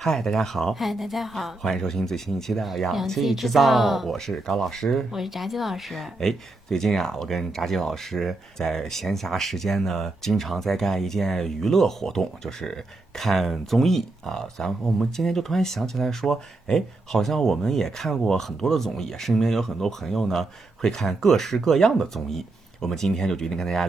嗨，大家好，嗨，大家好，欢迎收听最新一期的《氧氧气气制造我是高老师。我是炸鸡老师。哎，最近啊，我跟炸鸡老师在闲暇时间呢，经常在干一件娱乐活动，就是看综艺啊。然后我们今天就突然想起来说，哎，好像我们也看过很多的综艺，身边有很多朋友呢会看各式各样的综艺。我们今天就决定跟大家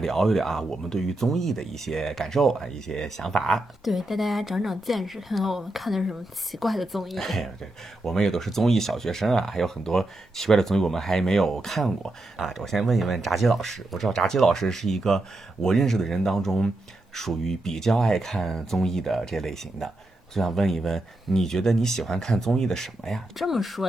聊一聊啊，我们对于综艺的一些感受啊，一些想法。对，带大家长长见识，看看我们看的是什么奇怪的综艺。哎呀，对，我们也都是综艺小学生啊，还有很多奇怪的综艺我们还没有看过啊。我先问一问炸鸡老师，我知道炸鸡老师是一个我认识的人当中属于比较爱看综艺的这类型的，就想问一问，你觉得你喜欢看综艺的什么呀？这么说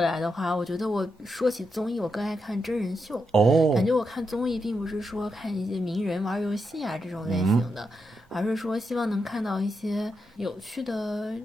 来的话，我觉得我说起综艺，我更爱看真人秀。哦，感觉我看综艺并不是说看一些名人玩游戏啊这种类型的，而是说希望能看到一些有趣的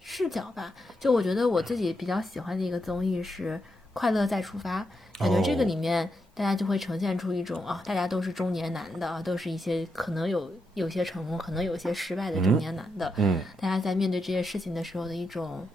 视角吧。就我觉得我自己比较喜欢的一个综艺是《快乐再出发》，感觉这个里面大家就会呈现出一种啊，大家都是中年男的啊，都是一些可能有有些成功，可能有些失败的中年男的，嗯，大家在面对这些事情的时候的一种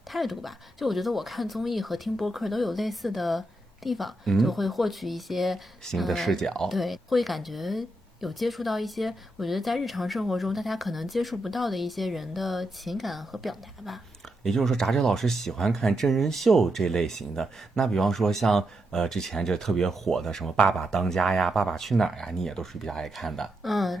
态度吧。就我觉得我看综艺和听播客都有类似的地方，就会获取一些新的视角，对，会感觉有接触到一些我觉得在日常生活中大家可能接触不到的一些人的情感和表达吧。也就是说，杂志老师喜欢看真人秀这类型的。那比方说像呃之前这特别火的什么《爸爸当家》呀，《爸爸去哪儿》呀，你也都是比较爱看的嗯，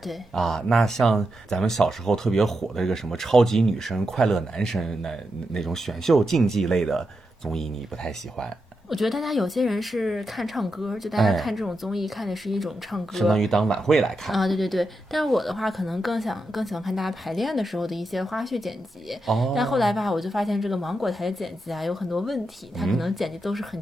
对，啊。那像咱们小时候特别火的这个什么超级女生、快乐男生那那种选秀竞技类的综艺，你不太喜欢，我觉得大家有些人是看唱歌，就大哎家看这种综艺看的是一种唱歌。相当于当晚会来看。啊，对对对，但是我的话可能更想更喜欢看大家排练的时候的一些花絮剪辑。哦，但后来吧，我就发现这个芒果台的剪辑啊有很多问题，它可嗯能剪辑都是很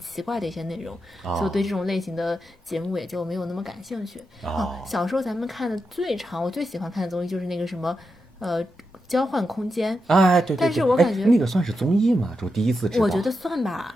奇怪的一些内容，哦所以我对这种类型的节目也就没有那么感兴趣。哦啊，小时候咱们看的最长，我最喜欢看的综艺就是那个什么，呃，交换空间，哎，对对对，但是我哎感觉那个算是综艺吗？就第一次知道，我觉得算吧。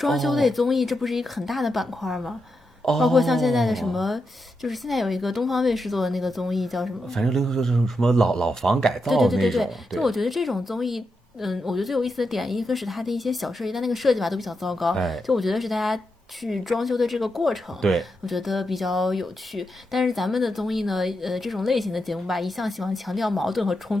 装修类综艺，这不是一个很大的板块吗？哦，包括像现在的什么，就是现在有一个东方卫视做的那个综艺叫什么？反正另就是什么老老房改造对对对对就我觉得这种综艺，嗯，我觉得最有意思的点，一个是它的一些小设计，但那个设计吧都比较糟糕，哎就我觉得是大家去装修的这个过程，对，我觉得比较有趣。但是咱们的综艺呢，呃，这种类型的节目吧，一向喜欢强调矛盾和冲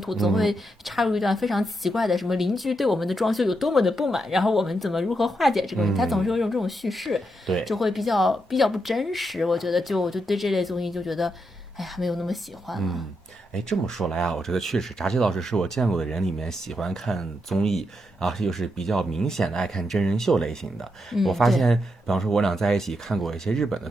突，总嗯会插入一段非常奇怪的，什么邻居对我们的装修有多么的不满，然后我们怎么如何化解这个问题，它总是有一种这种叙事，嗯对，就会比较比较不真实。我觉得就我就对这类综艺就觉得，哎呀，没有那么喜欢了。嗯，哎，这么说来啊，我觉得确实，炸鸡老师是我见过的人里面喜欢看综艺啊，又是比较明显的爱看真人秀类型的。嗯我发现，比方说我俩在一起看过一些日本的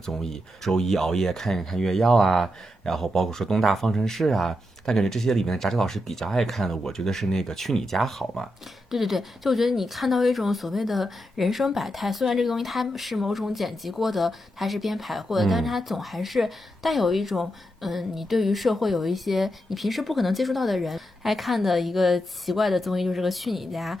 综艺，周一熬夜看一看月曜啊，然后包括说东大方程式啊，但感觉这些里面炸鸡老师比较爱看的，我觉得是那个去你家好吗？对对对，就我觉得你看到一种所谓的人生百态，虽然这个东西它是某种剪辑过的，它是编排过的，但是它总还是带有一种，嗯，你对于社会有一些你平时不可能接触到的人爱看的一个奇怪的综艺，就是个去你家，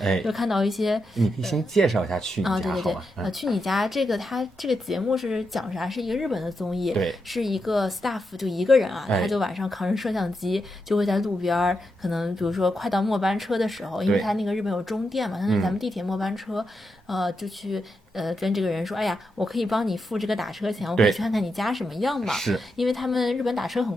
哎就看到一些你可以先介绍一下去你啊，对对对家好吗？，呃，嗯去你家这个它这个节目是讲啥？是一个日本的综艺，对是一个 staff 就一个人啊，哎他就晚上扛着摄像机，就会在路边儿，可能比如说快到末班车的时候，因为对。他那个日本有终电嘛，相当于嗯。咱们地铁末班车，呃，就去呃跟这个人说，哎呀，我可以帮你付这个打车钱，我可以去看看你家什么样嘛。是因为他们日本打车很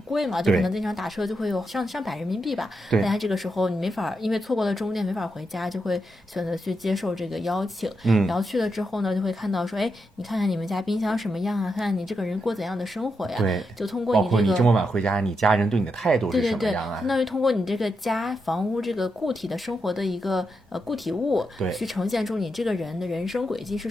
贵嘛，就可能经常打车就会有上上百人民币吧。对但他这个时候你没法，因为错过了终点没法回家，就会选择去接受这个邀请。嗯然后去了之后呢，就会看到说，哎，你看看你们家冰箱什么样啊？看看你这个人过怎样的生活呀？对，就通过你这个。括你这么晚回家，你家人对你的态度是对对对，什么样啊相？当于通过你这个家、房屋这个固体的生活的一个呃固体物，对嗯去呈现出你这个人的人生轨迹是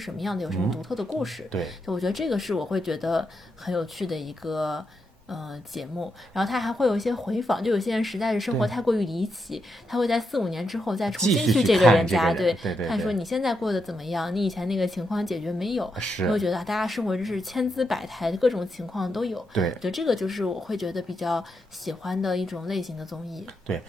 什么样的，有什么独特的故事。对，就我觉得这个是我会觉得很有趣的一个呃节目，然后他还会有一些回访，就有些人实在是生活太过于离奇，他会在四五年之后再重新去这个人家，人对对看说你现在过得怎么样，你以前那个情况解决没有？是我会觉得大家生活真是千姿百态，各种情况都有。对我觉得这个就是我会觉得比较喜欢的一种类型的综艺。对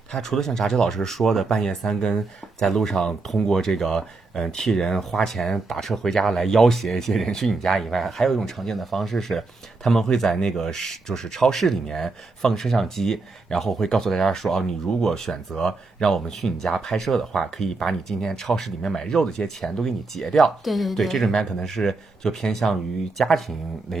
他除了像炸鸡老师说的半夜三更在路上通过这个嗯替人花钱打车回家来要挟一些人去你家以外，还有一种常见的方式是，他们会在那个市就是超市里面放摄像机，然后会告诉大家说，哦，你如果选择让我们去你家拍摄的话，可以把你今天超市里面买肉的这些钱都给你结掉。对对对，这里面可能是就偏向于家庭类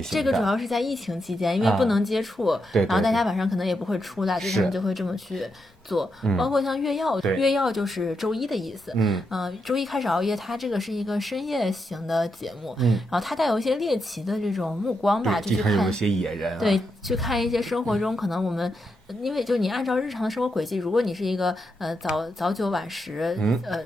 型这。个主要是在疫情期间，因为啊不能接触，对对然后大家晚上可能也不会出来，这是他们就会这么去做。包括像月曜，对月曜就是周一的意思。嗯呃，周一开始熬夜，它这个是一个深夜型的节目，嗯然后它带有一些猎奇的这种目光吧，就去看一些野人、啊。对，去看一些生活中可能我们，因为就你按照日常的生活轨迹，如果你是一个呃早早九晚十，嗯呃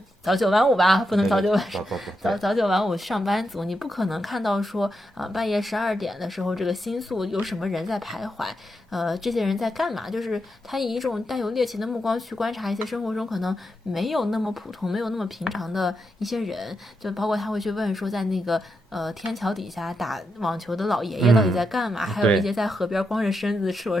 早九晚五吧，不能，早九晚十早。早九晚五上班族，你不可能看到说啊、半夜十二点的时候，这个新宿有什么人在徘徊，呃，这些人在干嘛？就是他以一种带有猎奇的目光去观察一些生活中可能没有那么普通、没有那么平常的一些人，就包括他会去问说，在那个呃天桥底下打网球的老爷爷到底在干嘛？还有对一些在河边光着身子、赤裸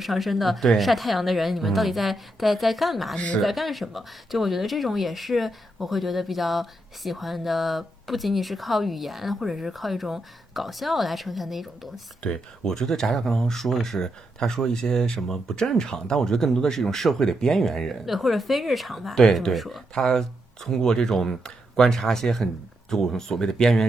上身的晒太阳的人，你们到底在、在在干嘛？你们在干什么？就我觉得这种也是我会觉得比较喜欢的，不仅仅是靠语言或者是靠一种搞笑来呈现的一种东西。对，我觉得炸炸刚刚说的是，他说一些什么不正常，但我觉得更多的是一种社会的边缘人。对，或者非日常吧，对对这么说。，他通过这种观察一些很就我们所谓的边缘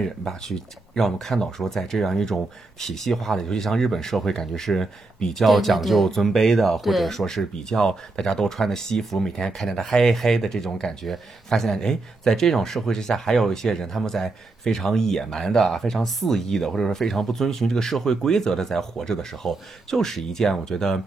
人吧，去让我们看到说，在这样一种体系化的，尤其像日本社会，感觉是比较讲究尊卑的，或者说是比较大家都穿的西服，每天看着他嘿嘿的这种感觉，发现哎，在这种社会之下，还有一些人他们在非常野蛮的、非常肆意的，或者说非常不遵循这个社会规则的在活着的时候，就是一件我觉得。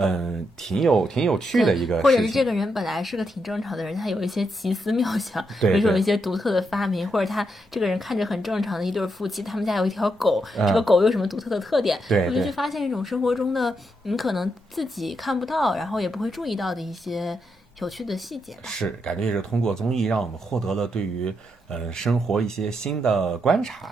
嗯，挺有挺有趣的一个或者是这个人本来是个挺正常的人，他有一些奇思妙想，比如说有一些独特的发明，或者他这个人看着很正常的一对夫妻，他们家有一条狗，嗯这个狗有什么独特的特点？我就去发现一种生活中的你可能自己看不到，然后也不会注意到的一些有趣的细节吧。是，感觉也是通过综艺让我们获得了对于呃生活一些新的观察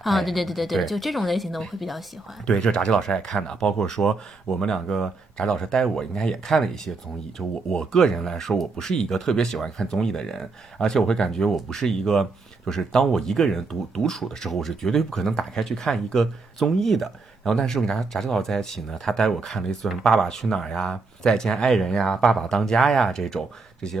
啊，哎对对对对对，对就这种类型的我会比较喜欢。对，这炸鸡老师也看的，包括说我们两个炸鸡老师带我应该也看了一些综艺。就我我个人来说，我不是一个特别喜欢看综艺的人，而且我会感觉我不是一个，就是当我一个人独独处的时候，我是绝对不可能打开去看一个综艺的。然后，但是我跟炸炸鸡老师在一起呢，他带我看了一次什么《爸爸去哪儿》呀、《再见爱人》呀、《爸爸当家》呀这种这些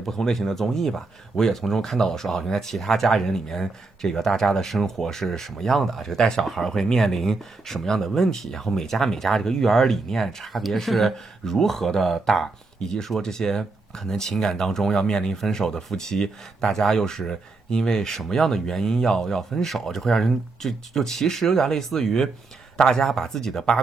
不同类型的综艺吧，我也从中看到了说啊，原来其他家人里面这个大家的生活是什么样的啊，这个带小孩会面临什么样的问题，然后每家每家这个育儿理念差别是 如何的大，以及说这些可能情感当中要面临分手的夫妻，大家又是因为什么样的原因要要分手，这会让人就就其实有点类似于大家把自己的八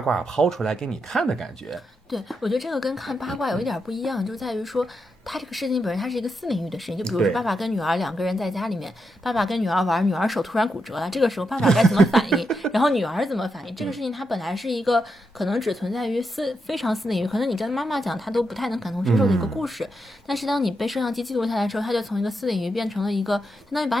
卦抛出来给你看的感觉。对，我觉得这个跟看八卦有一点不一样，就在于说，他这个事情本身它是一个私领域的事情。就比如说爸爸跟女儿两个人在家里面，爸爸跟女儿玩，女儿手突然骨折了，这个时候爸爸该怎么反应？然后女儿怎么反应？这个事情它本来是一个可能只存在于私非常私领域，可能你跟妈妈讲她都不太能感同身受的一个故事。但是当你被摄像机记录下来之后，它就从一个私领域变成了一个相当于把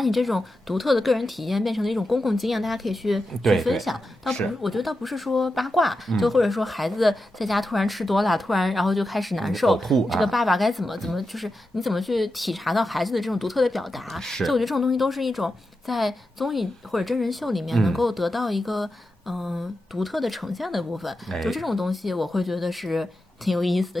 你这种独特的个人体验变成了一种公共经验，大家可以去去分享。倒不是是，我觉得倒不是说八卦，就或者说孩子在家突然吃多了，突然然后就开始难受，这个爸爸该怎么怎么就是你怎么去体察到孩子的这种独特的表达？是就我觉得这种东西都是一种在综艺或者真人秀里面能嗯够得到一个嗯独特的呈现的部分。哎就这种东西，我会觉得是挺有意思的，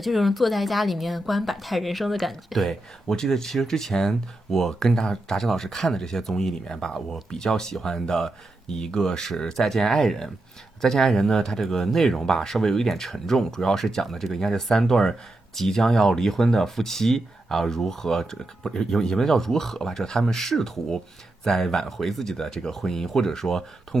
就这种坐在家里面观百态人生的感觉。对，我记得其实之前我跟大达志老师看的这些综艺里面吧，我比较喜欢的一个是《再见爱人》。《再见爱人》呢，它这个内容吧稍微有一点沉重，主要是讲的这个应该是三对儿即将要离婚的夫妻啊，如何这不也也不能叫如何吧，就是他们试图在挽回自己的这个婚姻，或者说通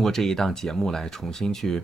过这一档节目来重新去。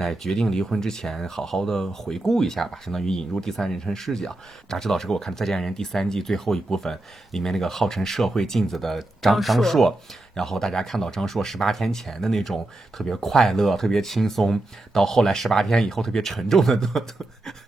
在决定离婚之前，好好的回顾一下吧，相当于引入第三人称视角。扎志老师给我看《再见爱人》第三季最后一部分，里面那个号称社会镜子的张张硕张硕，然后大家看到张硕十八天前的那种特别快乐、特别轻松，到后来十八天以后特别沉重的 坐坐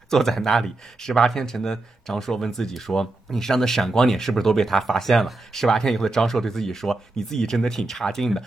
坐在那里。十八天前的张硕问自己说：“你身上的闪光点是不是都被他发现了？”十八天以后的张硕对自己说：“你自己真的挺差劲的。”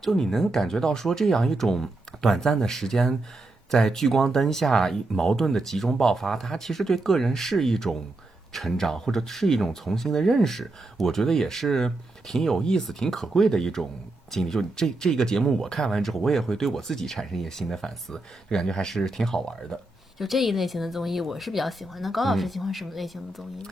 就你能感觉到说这样一种短暂的时间，在聚光灯下一矛盾的集中爆发，它其实对个人是一种成长，或者是一种重新的认识。我觉得也是挺有意思、挺可贵的一种经历。就这这个节目我看完之后，我也会对我自己产生一些新的反思，就感觉还是挺好玩的。就这一类型的综艺，我是比较喜欢。那高老师喜欢什么类型的综艺呢？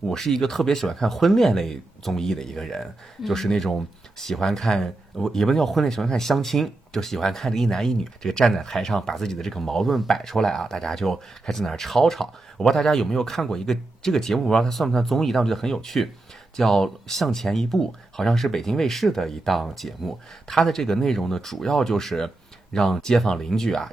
我是一个特别喜欢看婚恋类综艺的一个人，就是那种喜欢看，我也不能叫婚恋，喜欢看相亲，就喜欢看着一男一女，这个站在台上把自己的这个矛盾摆出来啊，大家就开始在那儿吵吵。我不知道大家有没有看过一个这个节目，我不知道它算不算综艺，但我觉得很有趣，叫《向前一步》，好像是北京卫视的一档节目。它的这个内容呢，主要就是。让街坊邻居啊，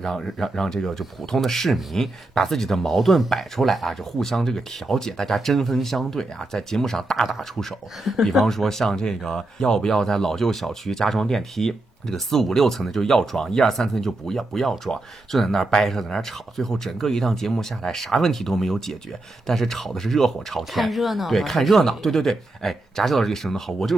让让让这个就普通的市民把自己的矛盾摆出来啊，就互相这个调解，大家针锋相对啊，在节目上大打出手。比方说像这个要不要在老旧小区加装电梯。这个四五六层的就要装，一二三层就不要不要装，就在那儿掰扯，在那儿吵，最后整个一档节目下来，啥问题都没有解决，但是吵的是热火朝天，看热闹，对，看热闹，对对对，哎，炸鸡老师这个形容的好，我就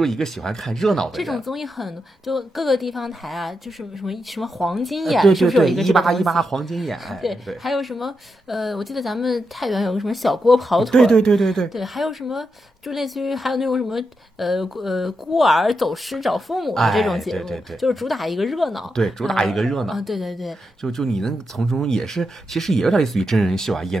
是一个喜欢看热闹的人。这种综艺很就各个地方台啊，就是什么什么黄金眼，对对对，一八一八黄金眼，对对，还有什么呃，我记得咱们太原有个什么小锅跑腿，对对对对对，对，还有什么就类似于还有那种什么呃呃孤儿走失找父母的这种节目，就是主打一个热闹。对，主打一个热闹。对对对，就就你能从中也是，其实也有点类似于真人秀啊，也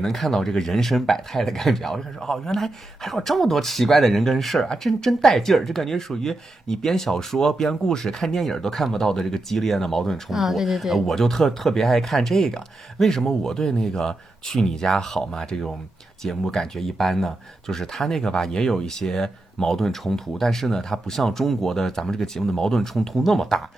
能看到这个人生百态的感觉啊。我就说，哦，原来还有这么多奇怪的人跟事儿啊，真真带劲儿，就感觉属于你编小说、编故事、看电影都看不到的这个激烈的矛盾冲突。对对对，我就特特别爱看这个。为什么我对那个去你家好吗这种节目感觉一般呢？就是他那个吧，也有一些。矛盾冲突，但是呢，它不像中国的咱们这个节目的矛盾冲突那么大，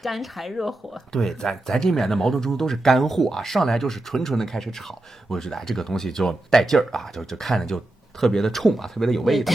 干柴热火。对，咱咱这面的矛盾冲突都是干货啊，上来就是纯纯的开始吵，我就觉得哎，这个东西就带劲儿啊，就就看着就特别的冲啊，特别的有味道。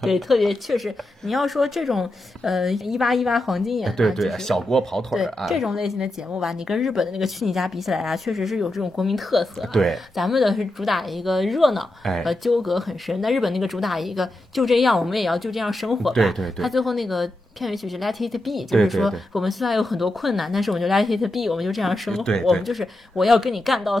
对，特别确实，你要说这种呃一八一八黄金眼，对对，小锅跑腿啊，这种类型的节目吧，你跟日本的那个去你家比起来啊，确实是有这种国民特色。对，咱们的是主打一个热闹，呃，纠葛很深。但日本那个主打一个就这样，我们也要就这样生活吧。对对对。他最后那个片尾曲是 Let It Be，就是说我们虽然有很多困难，但是我们就 Let It Be，我们就这样生活，我们就是我要跟你干到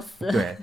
死。对。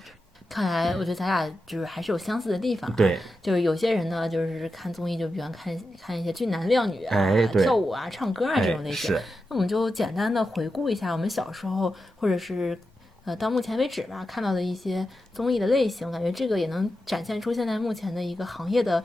看来，我觉得咱俩就是还是有相似的地方。对，就是有些人呢，就是看综艺就喜欢看看一些俊男靓女啊、跳舞啊、唱歌啊这种类型。是。那我们就简单的回顾一下我们小时候，或者是呃到目前为止吧看到的一些综艺的类型，感觉这个也能展现出现在目前的一个行业的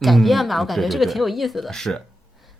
改变吧。我感觉这个挺有意思的。是。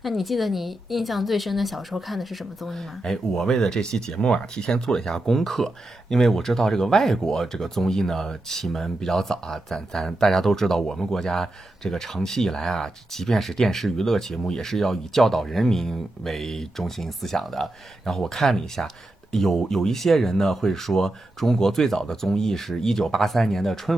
那你记得你印象最深的小时候看的是什么综艺吗？哎，我为了这期节目啊，提前做了一下功课，因为我知道这个外国这个综艺呢启蒙比较早啊，咱咱大家都知道，我们国家这个长期以来啊，即便是电视娱乐节目，也是要以教导人民为中心思想的。然后我看了一下。有有一些人呢会说中国最早的综艺是一九八三年的春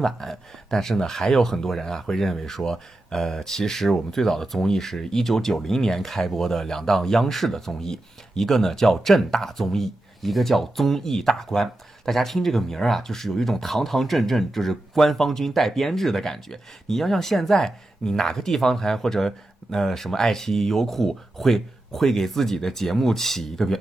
晚，但是呢还有很多人啊会认为说，呃，其实我们最早的综艺是一九九零年开播的两档央视的综艺，一个呢叫正大综艺，一个叫综艺大观。大家听这个名儿啊，就是有一种堂堂正正，就是官方军带编制的感觉。你要像现在，你哪个地方台或者呃什么爱奇艺、优酷会？会给自己的节目起一个比，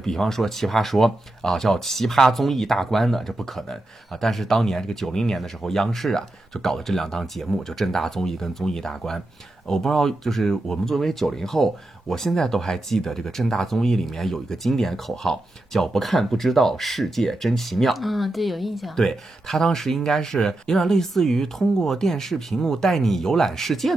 比方说《奇葩说》啊，叫《奇葩综艺大观》的，这不可能啊。但是当年这个九零年的时候，央视啊就搞了这两档节目，就正大综艺跟综艺大观。我不知道，就是我们作为九零后，我现在都还记得这个正大综艺里面有一个经典口号，叫“不看不知道，世界真奇妙”。嗯，对，有印象。对他当时应该是有点类似于通过电视屏幕带你游览世界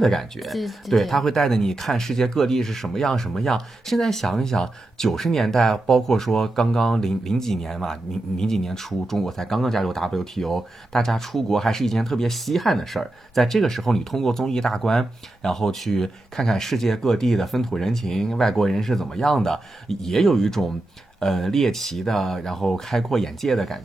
的感觉。对，对他会带着你看世界各地是什么样什么样。现在想一想，九十年代，包括说刚刚零零几年嘛，零零几年初，中国才刚刚加入 WTO，大家出国还是一件特别稀罕的事儿。在这个时候，你通过综艺大观，然后。后去看看世界各地的风土人情，外国人是怎么样的，也有一种呃猎奇的，然后开阔眼界的感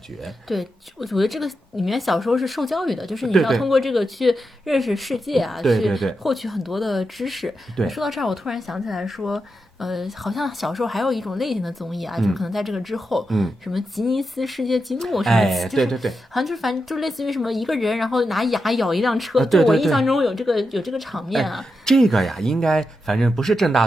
觉。对，我觉得这个里面小时候是受教育的，就是你要通过这个去认识世界啊，去获取很多的知识。对，说到这儿，我突然想起来说。呃，好像小时候还有一种类型的综艺啊，就可能在这个之后，嗯，什么吉尼斯世界纪录，哎，对对对，好像就是反正就类似于什么一个人，然后拿牙咬一辆车，对我印象中有这个有这个场面啊。这个呀，应该反正不是正大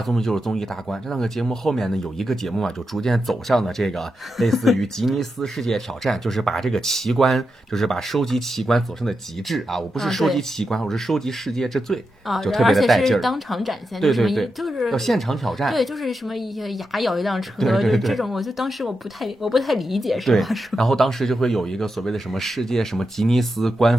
综艺就是综艺大观。这两个节目后面呢，有一个节目啊，就逐渐走走向了这个类似于吉尼斯世界挑战，就是把这个奇观，就是把收集奇观走向的极致啊！我不是啊收集奇观，我是收集世界之最，啊，就特别带劲儿。是当场展现，对对对就是要现场挑战，对，就是什么一些牙咬一辆车，对对就这种，我就当时我不太我不太理解，实对话说。，然后当时就会有一个所谓的什么世界什么吉尼斯官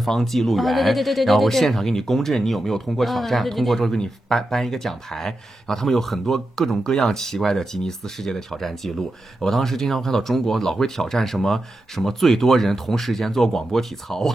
方记录员，哦对对对对对对然后现场给你公证你有没有通过挑战，通过之后给你颁颁一个奖牌，然后他们有很多各种各样奇怪的吉尼斯世界的挑战记录。我当时经常看到中国老会挑战什么什么最多人同时间做广播体操。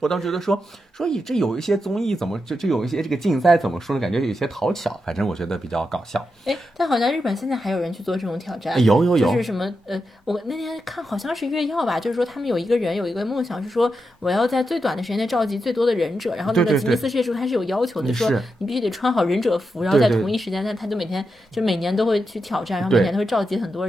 我当时觉得说说以这有一些综艺怎么就就有一些这个竞赛怎么说呢？感觉有一些讨巧，反正我觉得比较搞笑。哎，但好像日本现在还有人去做这种挑战，哎有有有。就是什么呃，我那天看好像是月曜吧，就是说他们有一个人有一个梦想是说我要在最短的时间内召集最多的忍者，然后那个吉尼斯世界纪录它是有要求的，说你必须得穿好忍者服，然后在同一时间，他他就每天就每年都会去挑战，然后每年都会召集很多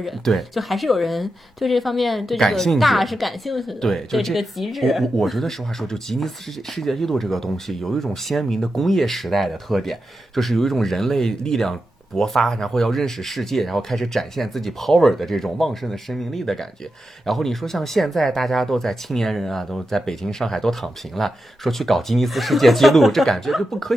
人，对，就还是有人对这方面对这个大是感兴趣的，对就这对这个极致，我我我觉得实话说，就吉尼斯世界世界纪录这个东西，有一种鲜明的工业时代的特点，就是有一种人类力量勃发，然后要认识世界，然后开始展现自己 power 的这种旺盛的生命力的感觉。然后你说像现在大家都在青年人啊，都在北京、上海都躺平了，说去搞吉尼斯世界纪录，这感觉就不可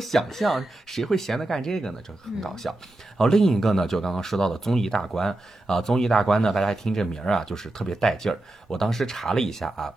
想象，谁会闲得干这个呢？就很搞笑。然后另一个呢，就刚刚说到的综艺大观啊、综艺大观呢，大家听这名儿啊，就是特别带劲儿。我当时查了一下啊。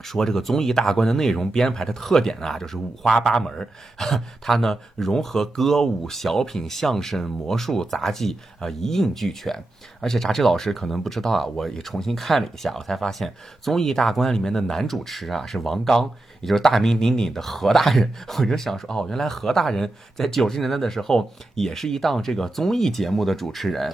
说这个综艺大观的内容编排的特点啊，就是五花八门儿，它呢融合歌舞、小品、相声、魔术、杂技啊、一应俱全。而且炸鸡老师可能不知道啊，我也重新看了一下，我才发现综艺大观里面的男主持啊是王刚，也就是大名鼎鼎的何大人。我就想说，哦，原来何大人在九十年代的时候也是一档这个综艺节目的主持人。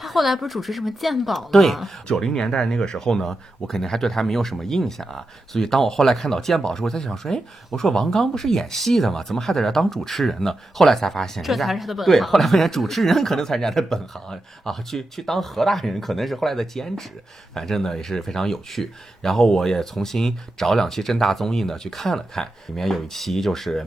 他后来不是主持什么鉴宝吗？对，九零年代那个时候呢，我肯定还对他没有什么印象啊。所以当我后来看到鉴宝的时候，我在想说，哎，我说王刚不是演戏的吗？怎么还在这当主持人呢？后来才发现，这才是他的本对，后来发现主持人可能才是人家的本行啊，去去当何大人可能是后来的兼职，反正呢也是非常有趣。然后我也重新找两期正大综艺呢去看了看，里面有一期就是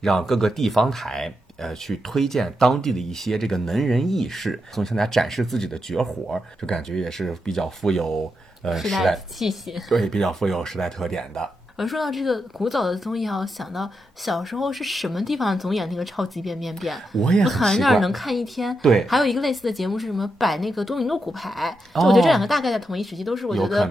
让各个地方台。呃，去推荐当地的一些这个能人异士，从向大家展示自己的绝活儿，就感觉也是比较富有呃时代气息。对比较富有时代特点的。我说到这个古早的综艺啊，我想到小时候是什么地方总演那个超级变变变，我也躺在那儿能看一天。对还有一个类似的节目是什么？摆那个多米诺骨牌。我觉得这两个大概在同一时期，都是我觉得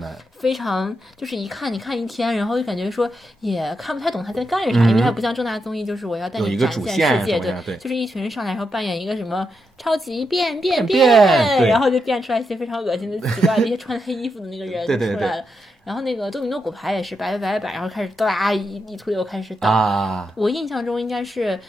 非常就是一看你看一天，然后就感觉说也看不太懂他在干啥，因为他不像正大综艺，就是我要带你展现世界，对就是一群人上来然后扮演一个什么超级变变变对然后就变出来一些非常恶心的、奇怪的一些穿黑衣服的那个人出来了。然后那个多米诺骨牌也是摆摆摆摆，然后开始哒一一推又开始倒。啊，我印象中应该是，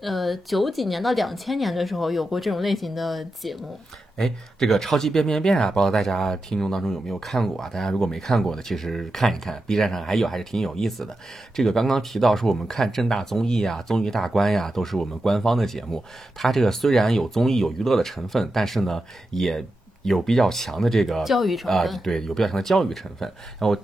呃，九几年到两千年的时候有过这种类型的节目。哎，这个超级变变变啊，不知道大家听众当中有没有看过啊？大家如果没看过的，其实看一看，B 站上还有，还是挺有意思的。这个刚刚提到说我们看正大综艺啊、综艺大观呀、都是我们官方的节目。它这个虽然有综艺有娱乐的成分，但是呢，也有比较强的这个教育成啊、分对，有比较强的教育成分。然后，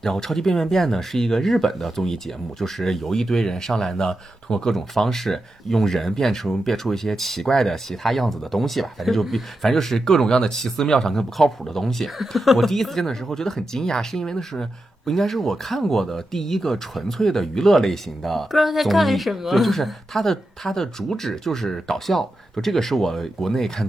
然后超级变变变呢是一个日本的综艺节目，就是由一堆人上来呢，通过各种方式用人变成变出一些奇怪的其他样子的东西吧，反正就比反正就是各种各样的奇思妙想跟不靠谱的东西。我第一次见的时候觉得很惊讶，是因为那是应该是我看过的第一个纯粹的娱乐类型的不知道在干什么对，就是它的它的主旨就是搞笑，就这个是我国内看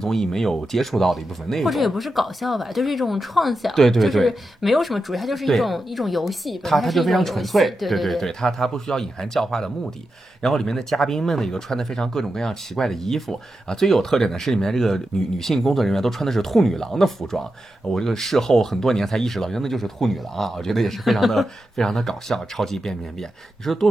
综艺没有接触到的一部分内容，或者也不是搞笑吧，就是一种创想，对对对就是没有什么主题，它就是一种一种游戏，它它它就非常纯粹，对对对，它它不需要隐含教化的目的。然后里面的嘉宾们呢，也都穿的非常各种各样奇怪的衣服啊。最有特点的是里面这个女女性工作人员都穿的是兔女郎的服装。我这个事后很多年才意识到，原来那就是兔女郎啊！我觉得也是非常的非常的搞笑，超级变变变。你说多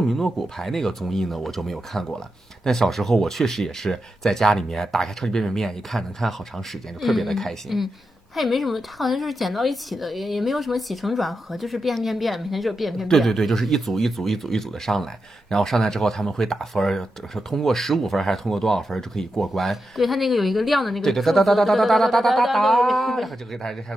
米诺骨牌那个综艺呢，我就没有看过了。但小时候我确实也是在家里面打开超级变变变一看，能看好长时间，就特别的开心。嗯，它也没什么，它好像就是剪到一起的，也也没有什么起承转合，就是变变变，每天就是变变变。对对对，就是一组一组一组一组的上来，然后上来之后他们会打分儿，是通过十五分还是通过多少分就可以过关。对它那个有一个亮的那个对对哒哒哒哒哒哒哒哒哒哒哒然后就给他就他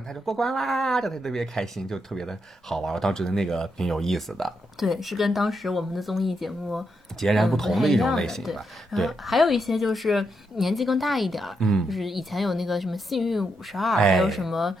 他就过关啦，就他特别开心，就特别的好玩。我当时觉得那个挺有意思的，对，是跟当时我们的综艺节目截然不同的一种类型对吧。对，还有一些就是年纪更大一点儿，嗯就是以前有那个什么幸运五十二，哎还有有什么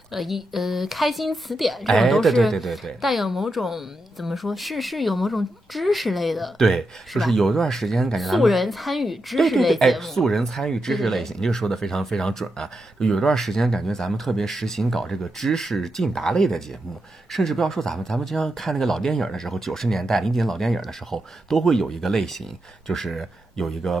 呃一呃开心词典，这哎，种都是。带有某种怎么说，是是有某种知识类的对，是就是有一段时间感觉素人参与知识类节，目。素人参与知识类型，你这个说的非常非常准啊！就有一段时间感觉咱们特别实行搞这个知识竞答类的节目，甚至不要说咱们，咱们经常看那个老电影的时候，九十年代、零几年老电影的时候，都会有一个类型，就是有一个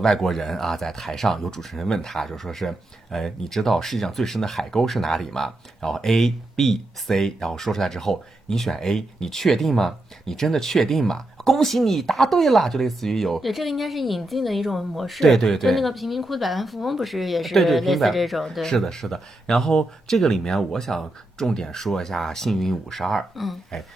外国人啊在台上，有主持人问他，就说是，呃，你知道世界上最深的海沟是哪里吗？然后 A、B、C，然后说出来之后，你选 A，你确定吗？你真的确定吗？恭喜你答对了，就类似于有对，这个应该是引进的一种模式。对对对就那个贫民窟的百万富翁不是也是类似这种？对，是的，是的。然后这个里面，我想重点说一下《幸运五十二》。嗯，哎，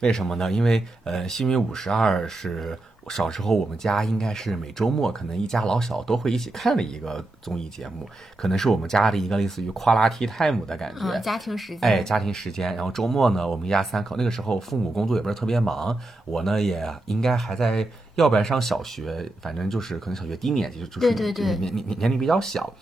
为什么呢？因为呃，《幸运五十二》是小时候我们家应该是每周末可能一家老小都会一起看的一个综艺节目，可能是我们家的一个类似于夸拉 tea time 的感觉。嗯，家庭时间。哎，家庭时间，然后周末呢，我们一家三口，那个时候父母工作也不是特别忙，我呢也应该还在，要不然上小学，反正就是可能小学低年级，就就是对对对年年年年龄比较小。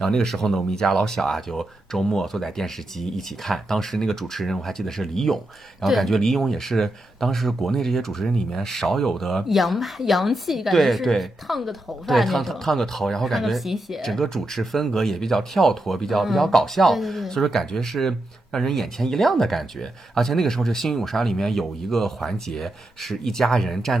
然后那个时候呢，我们一家老小啊，就周末坐在电视机一起看。当时那个主持人我还记得是李咏，然后感觉李咏也是当时国内这些主持人里面少有的，洋派洋气，感觉对对烫个头发对，烫。烫个头，然后感觉整个主持风格也比较跳脱，比较比较嗯搞笑，对对对所以说感觉是让人眼前一亮的感觉。而且那个时候，这《幸运五十二》里面有一个环节是一家人站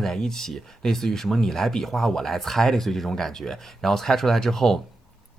在一起，类似于什么你来比划，我来猜，类似于这种感觉。然后猜出来之后。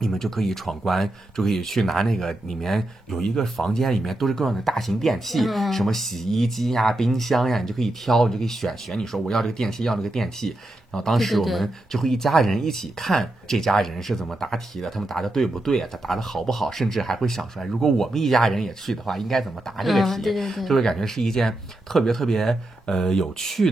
你们就可以闯关，就可以去拿那个里面有一个房间，里面都是各样的大型电器，嗯什么洗衣机呀、冰箱呀，你就可以挑，你就可以选选，你说我要这个电器，要那个电器。然后当时我们就会一家人一起看这家人是怎么答题的，他们答的对不对啊？他答的好不好？甚至还会想出来，如果我们一家人也去的话，应该怎么答这个题？嗯对对对就会感觉是一件特别特别呃有趣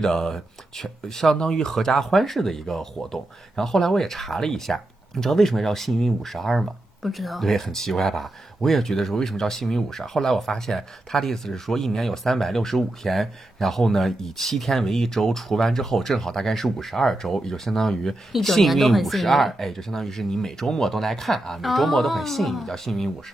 的，全相当于合家欢式的一个活动。然后后来我也查了一下，你知道为什么叫幸运五十二吗？不知道。对，很奇怪吧？我也觉得说为什么叫幸运五十二？后来我发现他的意思是说，一年有三百六十五天，然后呢以七天为一周，除完之后正好大概是五十二周，也就相当于幸运五十二，哎，就相当于是你每周末都来看啊，每周末都很幸运，哦叫幸运五十。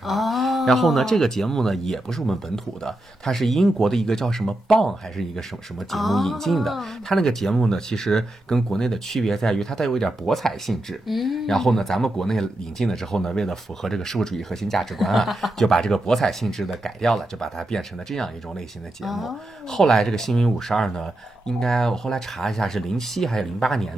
然后呢，这个节目呢也不是我们本土的，它是英国的一个叫什么棒还是一个什么什么节目引进的。哦它那个节目呢，其实跟国内的区别在于它带有一点博彩性质。嗯。然后呢，咱们国内引进了之后呢，为了符合这个社会主义核心价值观啊，就把这个博彩性质的改掉了，就把它变成了这样一种类型的节目。哦后来这个幸运五十二呢，应该我后来查一下是零七还是零八年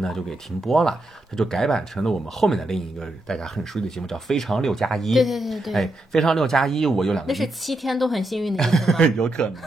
呢，就给停播了，它就改版成了我们后面的另一个大家很熟悉的节目，叫《非常六加一》。对对对对。哎，非常六加一，我有两个那是七天都很幸运的意思吗？有可能。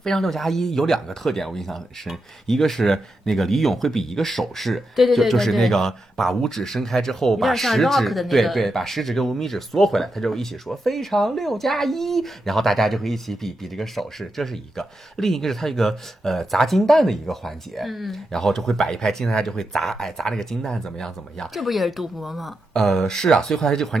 非常六加一有两个特点，我印象很深。一个是那个李咏会比一个手势，对对对就就是那个把五指伸开之后，把食指、那个对对，把食指跟无名指缩回来，他就一起说非常六加一，然后大家就会一起比比这个手势，这是一个。另一个是他一个呃砸金蛋的一个环节，嗯，然后就会摆一排金蛋，就会砸，哎砸那个金蛋怎么样怎么样？这不也是赌博吗？呃，是啊，所以后来这个环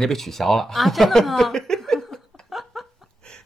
节被取消了。啊，真的吗？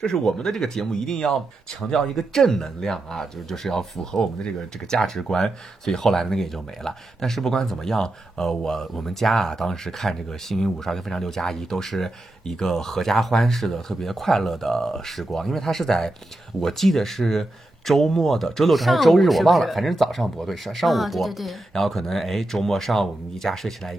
就是我们的这个节目一定要强调一个正能量啊，就就是要符合我们的这个这个价值观，所以后来的那个也就没了。但是不管怎么样，呃，我我们家啊，当时看这个《幸运五十二》跟《非常六加一》，都是一个合家欢式的特别快乐的时光，因为它是在我记得是。周末的周六还是周日我忘了，反正早上播对上上午啊播，然后可能哎周末上午我们一家睡起来一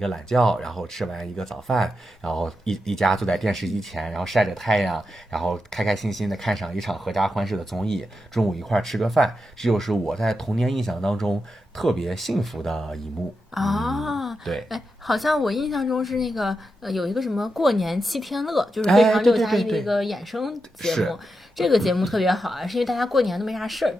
个懒觉，然后吃完一个早饭，然后一一家坐在电视机前，然后晒着太阳，然后开开心心的看上一场合家欢式的综艺，中午一块儿吃个饭，这就是我在童年印象当中特别幸福的一幕。啊，对，哎，好像我印象中是那个呃，有一个什么过年七天乐，就是哎非常对六加一的一个衍生节是目。这个节目特别好啊，是因为大家过年都没啥事儿，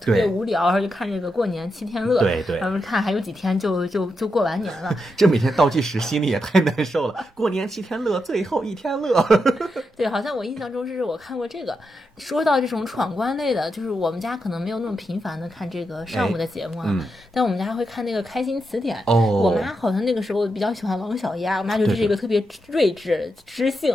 特别无聊，然后就看这个过年七天乐。对对然后看还有几天就就就过完年了。这每天倒计时心里也太难受了。过年七天乐，最后一天乐。对，好像我印象中是我看过这个。说到这种闯关类的，就是我们家可能没有那么频繁的看这个上午的节目啊，嗯但我们家会看那个开心词典。哦我妈好像那个时候比较喜欢王小丫，我妈觉得这是一个特别睿智、知性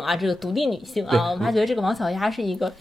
啊，这个独立女性啊。我妈觉得这个王小丫是一个。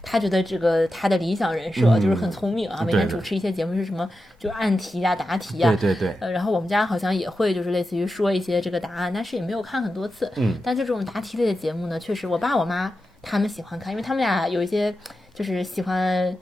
她觉得这个她的理想人设嗯就是很聪明啊，每天主持一些节目是什么，就是按题呀、答题呀、对对对，呃，然后我们家好像也会就是类似于说一些这个答案，但是也没有看很多次。嗯，但这种答题类的节目呢，确实我爸我妈他们喜欢看，因为他们俩有一些就是喜欢。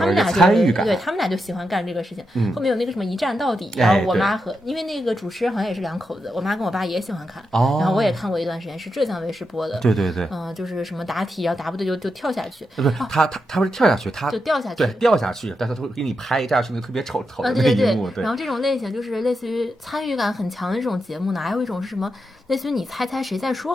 他们俩就参与感对他们俩就喜欢干这个事情。嗯后面有那个什么一站到底，哎然后我妈和因为那个主持人好像也是两口子，我妈跟我爸也喜欢看，哦然后我也看过一段时间，是浙江卫视播的。对对对，嗯、就是什么答题，然后答不对就就跳下去，呃不是他他他不是跳下去，他就掉下去。对掉下去，但是他会给你拍一下去那个特别丑丑啊，的对对那一幕，然后这种类型就是类似于参与感很强的这种节目呢，还有一种是什么？类似于你猜猜谁在说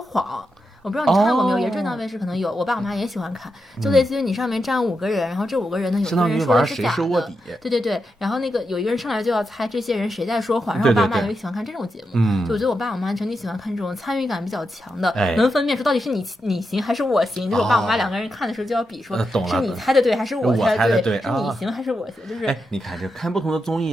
谎。我不知道你看过没有，哦也是浙江卫视可能有，我爸我妈也喜欢看，就类似于你上面站五个人，然后这五个人呢，有一个人说的是假的是卧底，对对对，然后那个有一个人上来就要猜这些人谁在说谎，然后我爸妈也喜欢看这种节目，嗯。就我觉得我爸我妈整体喜欢看这种参与感比较强的，哎。能分辨出到底是你你行还是我行，就是我爸我妈哦。两个人看的时候就要比说是你猜的对还是我猜猜的对，是你行还是我行，就是哎，你看这看不同的综艺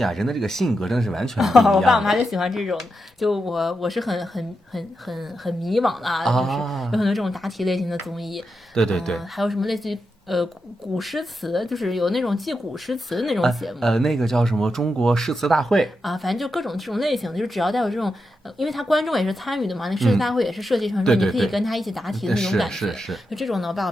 啊，人的这个性格真的是完全 不一样的。我爸我妈就喜欢这种，就我我是很很很很很迷惘的啊，就是啊有很多这种答题类型的综艺，对对对。嗯，还有什么类似于呃古古诗词，就是有那种记古诗词的那种呃节目。呃，那个叫什么中国诗词大会，啊，反正就各种这种类型的，就只要带有这种，呃，因为他观众也是参与的嘛，那诗词大会也是设计成说你可以跟他一起答题的那种感觉。是是，就这种呢，我爸我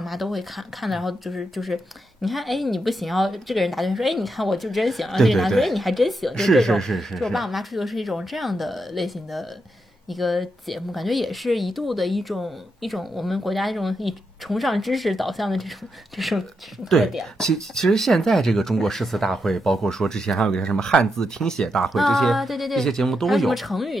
妈都会看看的，然后就是就是，你看，哎，你不行，然后这个人答对，说，哎，你看我就真行，然后这个人答对，对哎，你还真行，就是这种。是是是就我爸我妈追求是一种这样的类型的一个节目，感觉也是一度的一种一种我们国家一种以崇尚知识导向的这种 这种这种特对点。，其其实现在这个中国诗词大会，包括说之前还有个什么汉字听写大会，这些啊对对对这些节目都有什么。成语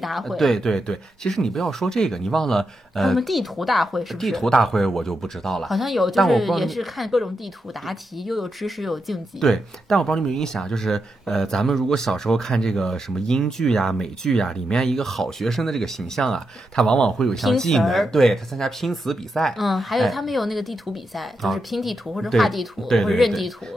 大会？，对对对，其实你不要说这个，你忘了呃什么，地图大会是不是？地图大会我就不知道了。好像有，就是也是看各种地图答题，又有知识又有竞技。，对，但我不知道你有没有印象，就是呃，咱们如果小时候看这个什么英剧呀、美剧呀，里面一个好学生的这个形象啊，他往往会有一项技能，对他参加拼词比赛。嗯，还有哎他们有那个地图比赛，就啊是拼地图或者画地图或者认地图。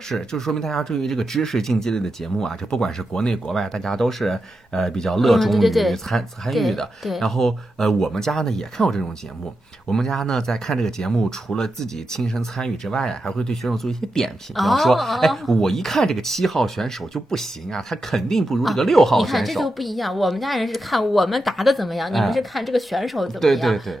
是，就是说明大家对于这个知识竞技类的节目啊，这不管是国内国外，大家都是呃比较热衷于参、参与的。对对然后呃，我们家呢也看过这种节目，我们家呢在看这个节目，除了自己亲身参与之外啊，还会对选手做一些点评，比方说，哦哎，我一看这个七号选手就不行啊，他肯定不如这个六号选手你看这就。不一样，我们家人是看我们答的怎么样，你哎们是看这个选手怎么对样。对对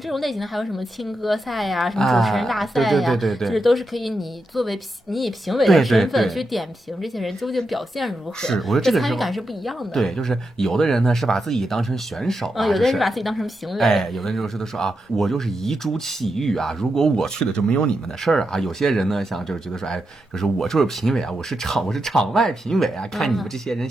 这种类型的还有什么青歌赛呀、什么主持人大赛呀、啊对对对对对就是都是可以你作为评你以评委对对的身份去点评这些人究竟表现如何。是我觉得这个是参与感是不一样的。，对，就是有的人呢是把自己当成选手啊，嗯，有的人是把自己当成评委。哎，有的人就是都说啊，我就是遗珠气玉啊，如果我去了就没有你们的事儿啊。有些人呢，想就是觉得说，哎，就是我就是评委啊，我是场我是场外评委啊，看你们这些人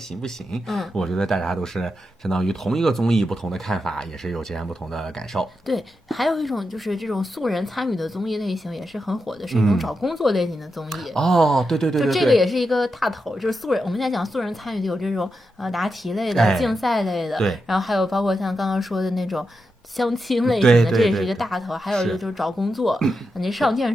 行不行？嗯我觉得大家都是相当于同一个综艺，不同的看法，也是有截然不同的感受。对，还有一种就是这种素人参与的综艺类型也是很火的，是一种嗯找工作类型的综艺。哦，对对对就这个也是一个大头，就是素人。我们现在讲素人参与的有这种呃答题类的、哎竞赛类的，对然后还有包括像刚刚说的那种相亲类型的，这也是一个大头。还有一个就是找工作，你上电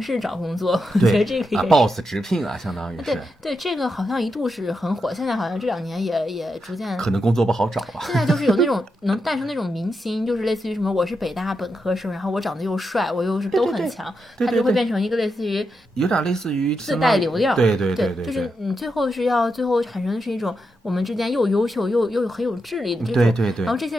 视找工作，我觉得这个也啊。，boss 直聘啊，相当于对是，对，这个好像一度是很火，现在好像这两年也也逐渐可能工作不好找吧。现在就是有那种能诞生那种明星，就是类似于什么我是北大本科生，然后我长得又帅，我又是都很强，他就会变成一个类似于有点类似于自带流量。对对对对，就是你最后是要最后产生的是一种我们之间又优秀又又很有智力的这种。对对对然后这些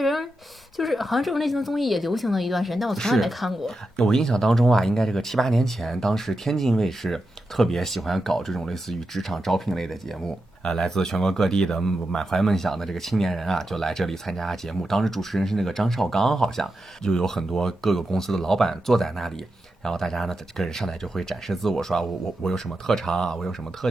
人就是好像这种类型的综艺也流行了一段时间，但我从来没看过。我印象当中啊，应该这个七八年前，当时天津卫视特别喜欢搞这种类似于职场招聘类的节目。呃，来自全国各地的满怀梦想的这个青年人啊，就来这里参加节目。当时主持人是那个张绍刚，好像就有很多各个公司的老板坐在那里，然后大家呢，这个人上来就会展示自我，说啊，我我我有什么特长啊，我有什么特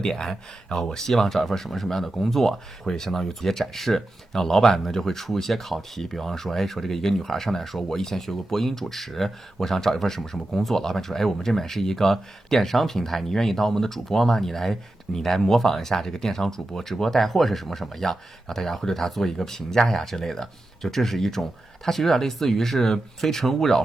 点，然后我希望找一份什么什么样的工作，会相当于做一些展示。然后老板呢就会出一些考题，比方说，哎，说这个一个女孩上来说，我以前学过播音主持，我想找一份什么什么工作。老板就说，哎，我们这边是一个电商平台，你愿意当我们的主播吗？你来你来模仿一下这个电商主播直播带货是什么什么样，然后大家会对他做一个评价呀之类的。就这是一种，它其实有点类似于是《非诚勿扰》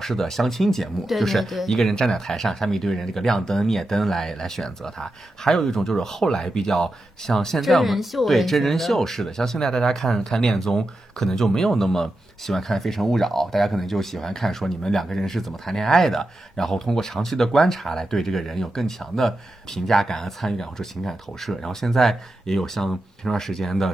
式的相亲节目，对就是一个人站在台上，下面一堆人这个亮灯灭灯来来选择他。还有一种就是后来比较像现在我们对真人秀似的，像现在大家看看恋综，可能就没有那么喜欢看《非诚勿扰》，大家可能就喜欢看说你们两个人是怎么谈恋爱的，然后通过长期的观察来对这个人有更强的评价感啊参与感或者情感投射。然后现在也有像前段时间的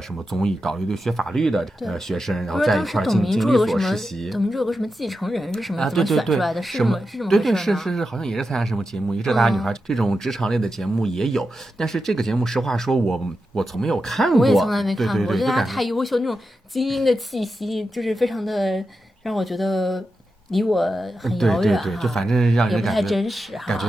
什么综艺，搞了一堆学法律的呃学生，然后在一块儿进经理所实习。董明珠有个什么继承人是什么？啊，对对对，是什么？是这么对对是是是，好像也是参加什么节目，一个浙大女孩这种职场类的节目也有。但是这个节目，实话说，我我从没有看过，我也从来没看过。我觉得她太优秀，那种精英的气息，就是非常的让我觉得。离我很遥远，对对对，就反正让人感觉真实、啊感觉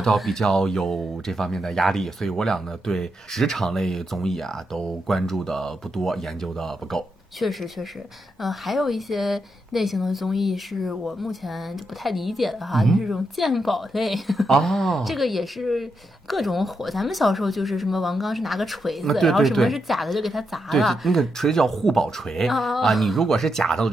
到比较有这方面的压力，所以我俩呢对职场类综艺啊都关注的不多，研究的不够。确实确实，嗯，还有一些类型的综艺是我目前就不太理解的哈，就是这种鉴宝类。哦，这个也是。各种火，咱们小时候就是什么王刚是拿个锤子，然后什么是假的就给他砸了。那个锤子叫护宝锤啊，你如果是假的，就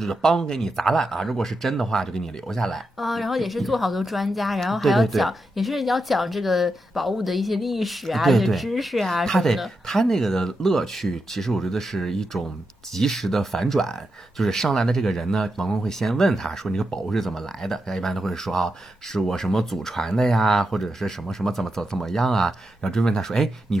是帮给你砸烂啊；如果是真的话，就给你留下来。啊，然后也是做好多专家，然后还要讲，也是要讲这个宝物的一些历史啊、一些知识啊他得他那个的乐趣，其实我觉得是一种及时的反转，就是上来的这个人呢，王工会先问他说：“你这个宝物是怎么来的？”大家一般都会说：“啊，是我什么祖传的呀，或者是什么什么怎么怎怎么样。”啊，然后追问他说：“哎，你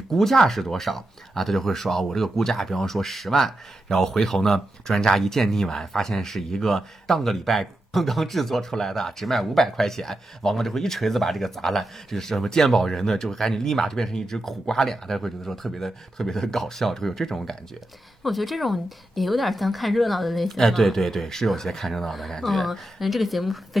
估价是多少？”啊，他就会说：“啊，我这个估价，比方说十万。”然后回头呢，专家一鉴定完，发现是一个上个礼拜。刚刚制作出来的，只卖五百块钱，王刚就会一锤子把这个砸烂。这个什么鉴宝人呢，就会赶紧立马就变成一只苦瓜脸，他会觉得说特别的特别的搞笑，就会有这种感觉。我觉得这种也有点像看热闹的类型。哎，对对对，是有些看热闹的感觉。嗯，这个节目非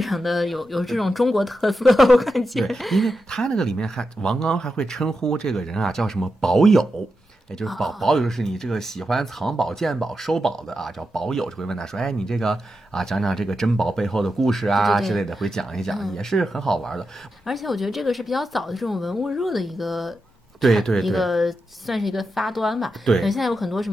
常的有有这种中国特色，我感觉。对，因为他那个里面还王刚还会称呼这个人啊叫什么宝友。也就是宝宝友，就是你这个喜欢藏宝、鉴宝、收宝的啊，叫宝友，就会问他说：“哎，你这个啊，讲讲这个珍宝背后的故事啊之类的，会讲一讲，也是很好玩的。”而且我觉得这个是比较早的这种文物热的一个，对对，一个算是一个发端吧。对，现在有很多什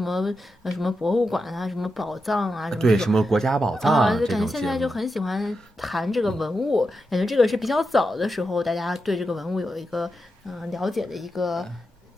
么呃什么博物馆啊，什么宝藏啊，什么对，什么国家宝藏啊，就感觉现在就很喜欢谈这个文物，感觉这个是比较早的时候，大家对这个文物有一个嗯了解的一个。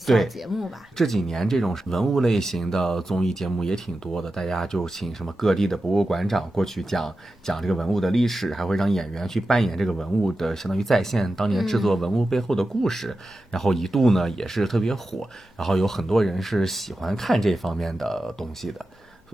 对节目吧，这几年这种文物类型的综艺节目也挺多的，大家就请什么各地的博物馆长过去讲讲这个文物的历史，还会让演员去扮演这个文物的，相当于再现当年制作文物背后的故事。然后一度呢也是特别火，然后有很多人是喜欢看这方面的东西的。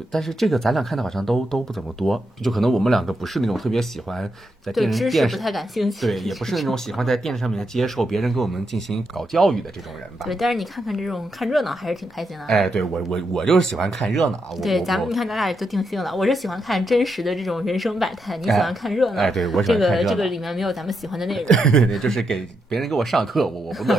但是这个咱俩看的好像都都不怎么多，就可能我们两个不是那种特别喜欢在电视电视不太感兴趣，对，也不是那种喜欢在电视上面接受别人给我们进行搞教育的这种人吧。对，但是你看看这种看热闹还是挺开心的。哎，对我我我就是喜欢看热闹。对，咱们你看咱俩就定性了，我是喜欢看真实的这种人生百态，你喜欢看热闹。哎，对我喜欢看。这个这个里面没有咱们喜欢的内容。对 对，就是给别人给我上课，我我不乐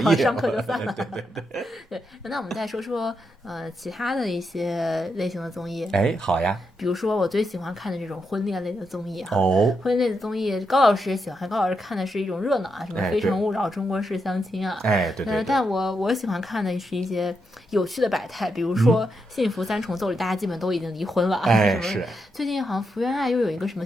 意。上课就算了。对对对。对，那我们再说说呃其他的一些类型的综艺。哎，好呀。比如说，我最喜欢看的这种婚恋类的综艺哈，婚恋类的综艺，高老师也喜欢。高老师看的是一种热闹啊，什么《非诚勿扰》《中国式相亲》啊，哎，对对。但我我喜欢看的是一些有趣的百态，比如说《幸福三重奏》里，大家基本都已经离婚了啊。哎，是。最近好像福原爱又有一个什么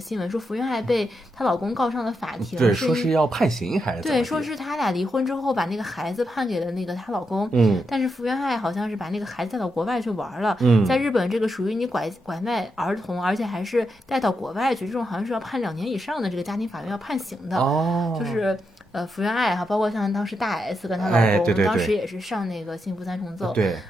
新闻，说福原爱被她老公告上了法庭，对，说是要判刑还是？对，说是他俩离婚之后把那个孩子判给了那个她老公，嗯，但是福原爱好像是把那个孩子带到国外去玩了，嗯，在日本这个属于你拐拐卖儿童，而且还。是带到国外去，这种好像是要判两年以上的，这个家庭法院要判刑的。哦，就是呃福原爱哈，包括像当时大 S 跟她老公，当时也是上那个《幸福三重奏》。对，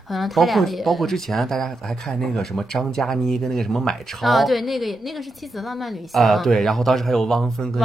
好像他俩也包括之前大家还看那个什么张嘉倪跟那个什么买超啊，对，那个也那个是妻子的浪漫旅行啊，对，然后当时还有汪峰跟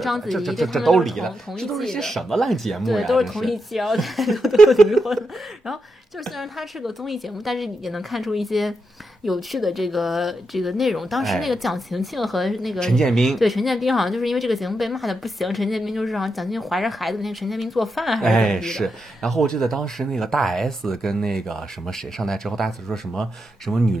章子怡，这这这都离了，这都是些什么烂节目呀？对，都是同一期，然后都都离婚，然后。就是虽然它是个综艺节目，但是也能看出一些有趣的这个这个内容。当时那个蒋勤勤和那个陈建斌，对陈建斌好像就是因为这个节目被骂的不行。陈建斌就是好像蒋勤勤怀着孩子，那个陈建斌做饭还是哎是。然后我记得当时那个大 S 跟那个什么谁上台之后，大 S 说什么什么女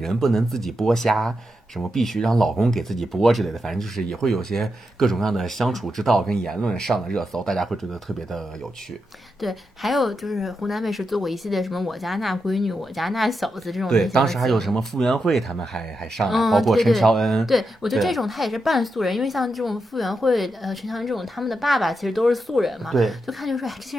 人不能自己剥虾。什么必须让老公给自己播之类的，反正就是也会有些各种各样的相处之道跟言论上了热搜，大家会觉得特别的有趣。对，还有就是湖南卫视做过一系列什么我家那闺女、我家那小子这种。对，当时还有什么傅园慧他们还还上来，包括陈乔恩。对，我觉得这种他也是半素人，因为像这种傅园慧、呃陈乔恩这种，他们的爸爸其实都是素人嘛。对。就看就说，哎，这些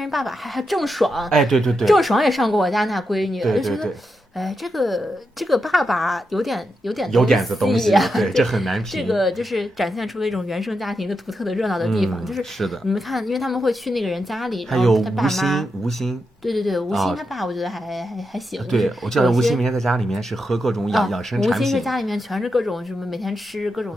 人爸爸还还郑爽。哎，对对对。郑爽也上过我家那闺女，就觉得。哎，这个这个爸爸有点有点有点子东西，啊对，这很难评。这个就是展现出了一种原生家庭一个独特的热闹的地方，嗯就是是的你们看，因为他们会去那个人家里，还有然后他爸吴昕妈，，吴昕，对对对，吴啊昕他爸我觉得还还还行，对我记得吴昕每天在家里面是喝各种养啊养生吴昕是，家里面全是各种什么，每天吃各种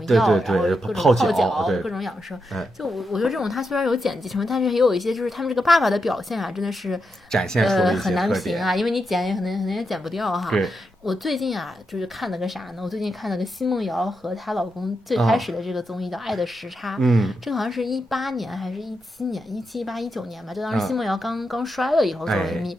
药，对对然后各种泡脚各种养生。哎就我我觉得这种他虽然有剪辑成分，但是也有一些就是他们这个爸爸的表现啊，真的是展现出很难。评啊，因为你剪也可能可能也剪不掉哈。对，我最近啊，就是看了个啥呢？我最近看了个奚梦瑶和她老公最啊开始的这个综艺叫《爱的时差》。嗯，这个好像是一八年还是一七年，一七一八一九年吧，就当时嗯奚梦瑶刚、刚摔了以后作为哎蜜，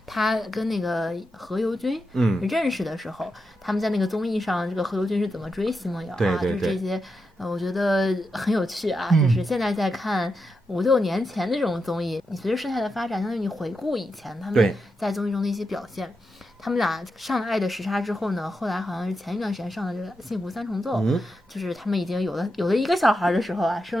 她跟那个何猷君嗯认识的时候，他们在那个综艺上，这个何猷君是怎么追奚梦瑶啊？就是这些，呃，我觉得很有趣啊。嗯就是现在在看五六年前的这种综艺，你随着事态的发展，相当于你回顾以前他们在综艺中的一些表现。他们俩上了《爱的时差》之后呢，后来好像是前一段时间上了这个《幸福三重奏》，嗯，就是他们已经有了有了一个小孩的时候啊，生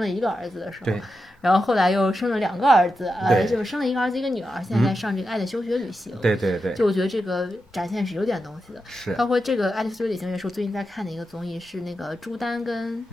了一个儿子的时候，然后后来又生了两个儿子，呃，对。就生了一个儿子一个女儿，现在在上这个《爱的休学旅行》对对对，就我觉得这个展现是有点东西的。是。包括这个《爱的休学旅行》也是我最近在看的一个综艺，是那个朱丹跟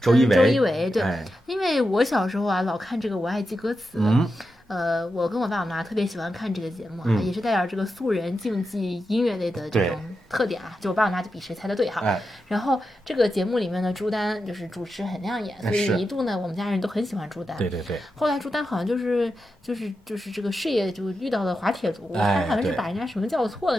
周一围，周一围对。哎。因为我小时候啊老看这个《我爱记歌词》嗯，呃，我跟我爸我妈特别喜欢看这个节目啊，嗯也是带点这个素人竞技音乐类的这种特点啊，就我爸我妈就比谁猜的对哈。哎，然后这个节目里面的朱丹就是主持很亮眼，所以一度呢我们家人都很喜欢朱丹。对对对，后来朱丹好像就是就是就是这个事业就遇到了滑铁卢，哎他好像是把人家什么叫错了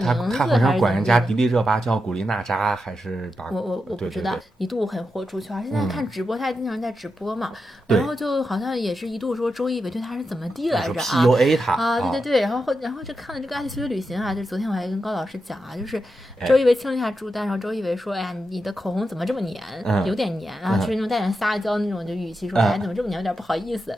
名字，他好像还是管人家迪丽热巴叫古力娜扎，还是把我我我不知道对对对，一度很火出圈。现在嗯看直播，他也经常在直播嘛，对然后就好像也是一度说周一围对他是怎么地来说着啊？PUA 他啊，对对对，然后后然后就看了这个《爱的休学旅行》啊，就是昨天我还跟高老师讲啊，就是哎周一围亲了一下朱丹，然后周一围说：“哎呀，你的口红怎么这么黏？嗯有点黏。”然后就是那种带点撒娇那种就语气说：“嗯哎，怎么这么黏？有点不好意思。”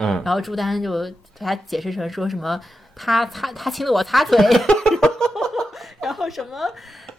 嗯然后朱丹就对他解释成说什么他擦他亲了我擦腿，然后什么，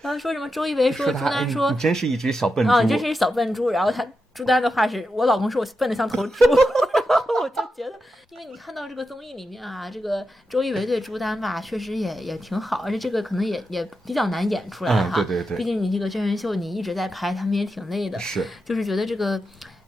然后说什么周一围说朱丹说你真是一只小笨猪，啊，你真是小笨猪。然后他朱丹的话是我老公说我笨的像头猪，然 后我就觉得，因为你看到这个综艺里面啊，这个周一围对朱丹吧，确实也也挺好，而且这个可能也也比较难演出来嗯哈。对对对毕竟你这个真人秀你一直在拍，他们也挺累的。是就是觉得这个。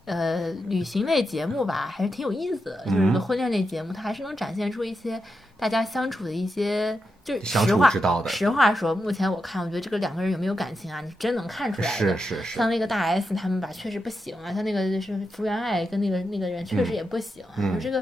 呃，旅行类节目吧，还是挺有意思的。就是婚恋类节目，它还是能展现出一些大家相处的一些，就是相处实话之道的实话说，目前我看，我觉得这个两个人有没有感情啊，你真能看出来的。是是是，像那个大 S 他们吧，确实不行啊。像那个就是福原爱跟那个那个人确实也不行。嗯就这个，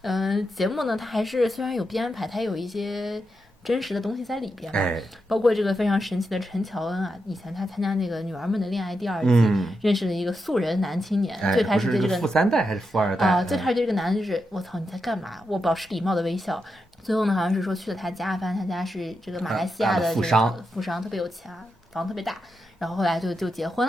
嗯、节目呢，它还是虽然有编排，它有一些真实的东西在里边。哎，包括这个非常神奇的陈乔恩啊，以前他参加那个《女儿们的恋爱》第二季，嗯认识了一个素人男青年。哎，最开始对这个富三代还是富二代啊，最哎开始对这个男的就是我操你在干嘛？我保持礼貌的微笑。最后呢，好像是说去了他家，发现他家是这个马来西亚啊的这个富商富商特别有钱，房特别大。然后后来就就结婚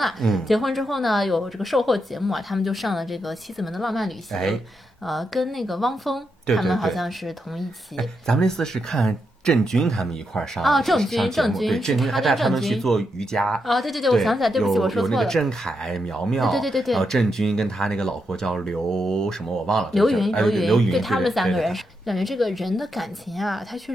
了。嗯结婚之后呢，有这个售后节目啊，他们就上了这个《妻子们的浪漫旅行》哎呃，跟那个汪峰对他们好像是同一期。哎，咱们那次是看郑钧他们一块儿上啊郑上钧郑钧是郑钧还他带他们去做瑜伽。啊，对对对，我想起来，对不起，有我说错了。有那个郑恺、苗苗，对对对对然后郑钧跟他那个老婆叫刘什么我忘了，刘云，刘刘云，对他们三个人，感觉这个人的感情啊，他确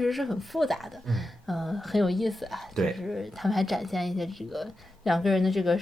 实是很复杂的，嗯呃，很有意思啊。就是他们还展现一些这个两个人的这个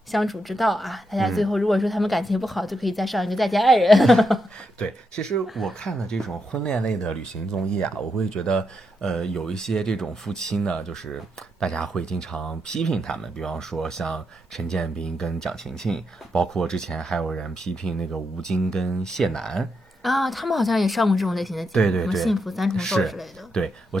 相处之道啊。大家嗯最后如果说他们感情不好，就可以再上一个再见爱人。对，其实我看了这种婚恋类的旅行综艺啊，我会觉得，呃，有一些这种夫妻呢，就是大家会经常批评他们，比方说像陈建斌跟蒋勤勤，包括之前还有人批评那个吴京跟谢楠。啊，他们好像也上过这种类型的节目，什么幸福三重奏之类的。对，我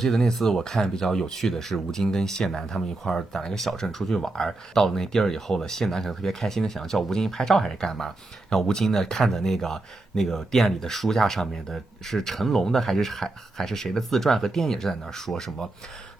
记得那次我看比较有趣的是吴京跟谢楠他们一块儿到一个小镇出去玩儿，到了那地儿以后了，谢楠可能特别开心的想要叫吴京拍照还是干嘛，然后吴京呢看的那个那个店里的书架上面的是成龙的还是还还是谁的自传和电影，就在那儿说什么。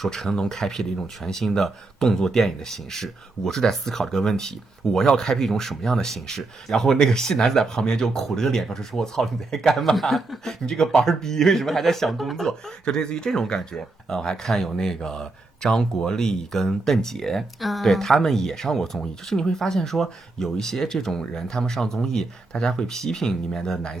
说成龙开辟了一种全新的动作电影的形式，我是在思考这个问题，我要开辟一种什么样的形式？然后那个戏男子在旁边就苦着个脸，就是说我操你在干嘛？你这个班儿逼为什么还在想工作？就类似于这种感觉。呃，我还看有那个张国立跟邓婕，啊对他们也上过综艺。就是你会发现说，有一些这种人，他们上综艺，大家会批评里面的男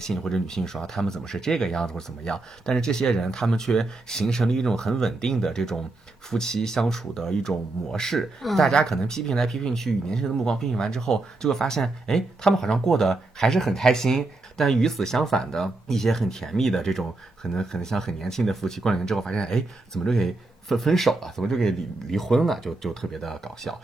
性或者女性说、啊他们怎么是这个样子或者怎么样，但是这些人他们却形成了一种很稳定的这种夫妻相处的一种模式。大家可能批评来批评去，以年轻人的目光批评完之后，就会发现，哎，他们好像过得还是很开心。但与此相反的一些很甜蜜的这种，可能可能像很年轻的夫妻过两年之后发现，哎，怎么就给分分手了？怎么就给离离婚了？就就特别的搞笑，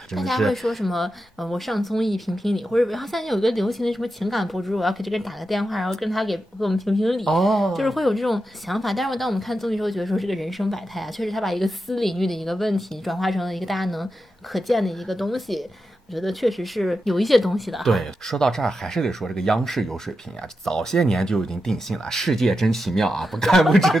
大家会。说什么？呃，我上综艺评评理，或者然后现在有一个流行的什么情感博主，我要给这个人打个电话，然后跟他给给我们评评理。哦就是会有这种想法，但是当我们看综艺时候，觉得说这个人生百态啊，确实他把一个私领域的一个问题转化成了一个大家能可见的一个东西，我觉得确实是有一些东西的。对，说到这儿还是得说这个央视有水平呀，早些年就已经定性了，世界真奇妙啊，不看不知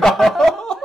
道。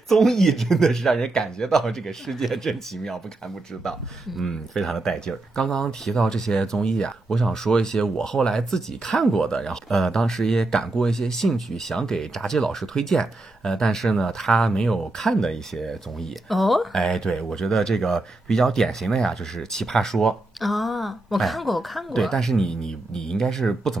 综艺真的是让人感觉到这个世界真奇妙，不看不知道，嗯，非常的带劲儿。刚刚提到这些综艺啊，我想说一些我后来自己看过的，然后呃，当时也感过一些兴趣，想给炸鸡老师推荐，呃，但是呢，他没有看的一些综艺。哦哎，对，我觉得这个比较典型的呀，就是《奇葩说》。啊，我看过，我看过。对，但是你你你应该是不怎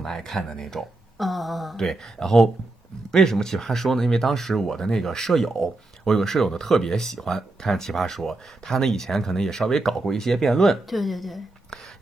么爱看的那种。嗯嗯对，然后为什么奇葩说呢？因为当时我的那个舍友，我有个舍友呢特别喜欢看奇葩说，他呢以前可能也稍微搞过一些辩论，对对对，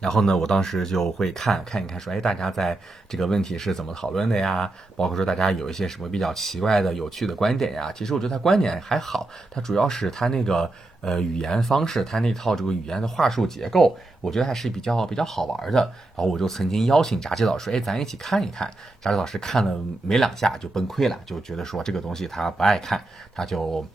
然后呢，我当时就会看看一看，说，哎，大家在这个问题是怎么讨论的呀？包括说大家有一些什么比较奇怪的、有趣的观点呀。其实我觉得他观点还好，他主要是他那个呃语言方式，他那套这个语言的话术结构，我觉得还是比较比较好玩的。然后我就曾经邀请炸鸡老师，哎，咱一起看一看。炸鸡老师看了没两下就崩溃了，就觉得说这个东西他不爱看，他就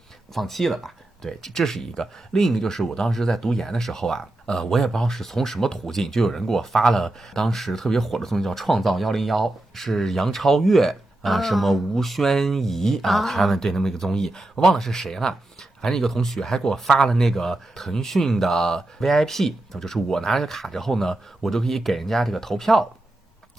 放弃了吧。对，这这是一个。另一个就是我当时在读研的时候啊，呃，我也不知道是从什么途径，就有人给我发了当时特别火的综艺叫《创造幺零幺》，是杨超越啊、啊什么吴宣仪啊，啊他们对那么一个综艺，我忘了是谁了。反正一个同学还给我发了那个腾讯的 VIP，就是我拿着卡之后呢，我就可以给人家这个投票。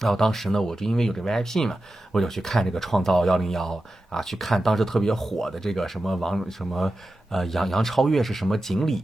然后当时呢，我就因为有这 VIP 嘛，我就去看这个《创造幺零幺》啊，去看当时特别火的这个什么王什么呃杨杨超越是什么锦鲤，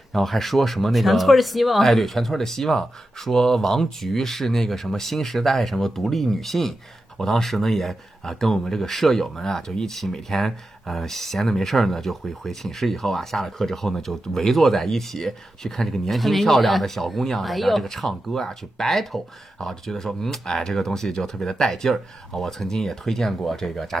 然后还说什么那个全村的希望哎对，全村的希望，说王菊是那个什么新时代什么独立女性。我当时呢也啊、跟我们这个舍友们啊就一起每天呃闲的没事儿呢就回回寝室以后啊下了课之后呢就围坐在一起去看这个年轻漂亮的小姑娘哎呦在这个唱歌啊去 battle 啊就觉得说嗯哎这个东西就特别的带劲儿。啊我曾经也推荐过这个炸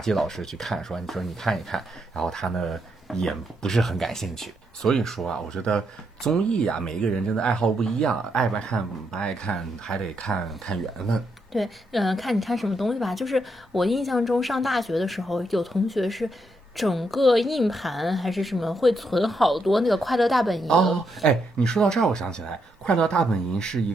鸡老师去看说你说你看一看。然后他呢也不是很感兴趣。所以说啊我觉得综艺啊每一个人真的爱好不一样爱不爱看不爱看还得看看缘分对，呃，看你看什么东西吧。就是我印象中上大学的时候，有同学是整个硬盘还是什么会存好多那个快乐大本营。哦，哎，你说到这儿，我想起来，《快乐大本营》是一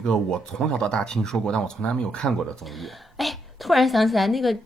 个我从小到大听说过，但我从来没有看过的综艺。哎，突然想起来那个。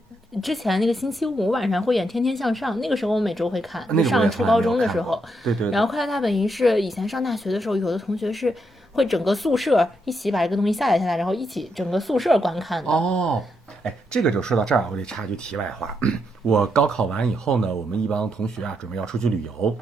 之前那个星期五晚上会演《天天向上》，那个时候我每周会看，那个上初高中的时候。对对对。然后《快乐大本营》是以前上大学的时候，有的同学是会整个宿舍一起把这个东西下载下来，然后一起整个宿舍观看的。哦，哎，这个就说到这儿，我得插一句题外话。我高考完以后呢，我们一帮同学啊，准备要出去旅游，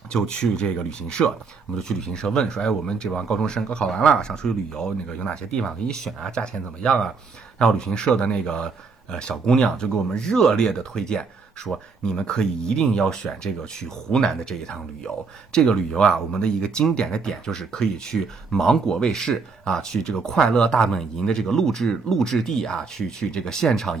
就去这个旅行社，我们就去旅行社问说，哎，我们这帮高中生高考完了，想出去旅游，那个有哪些地方可以选啊？价钱怎么样啊？然后旅行社的那个呃小姑娘就给我们热烈的推荐。说你们可以一定要选这个去湖南的这一趟旅游。这个旅游啊，我们的一个经典的点就是可以去芒果卫视啊，去这个快乐大本营的这个录制录制地啊，去去这个现场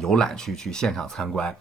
游览，去去现场参观。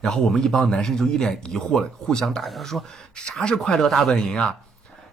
然后我们一帮男生就一脸疑惑了，互相打量说啥是快乐大本营啊？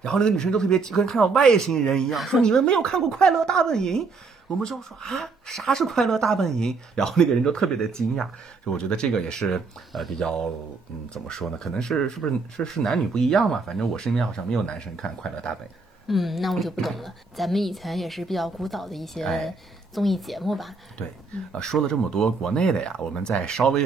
然后那个女生就特别跟看到外星人一样，说你们没有看过快乐大本营？我们就说啊，啥是快乐大本营？然后那个人就特别的惊讶，就我觉得这个也是呃比较嗯怎么说呢？可能是是不是是是男女不一样嘛？反正我身边好像没有男生看快乐大本营。嗯，那我就不懂了。咱们以前也是比较古早的一些哎综艺节目吧。对，呃，说了这么多国内的呀，我们再稍微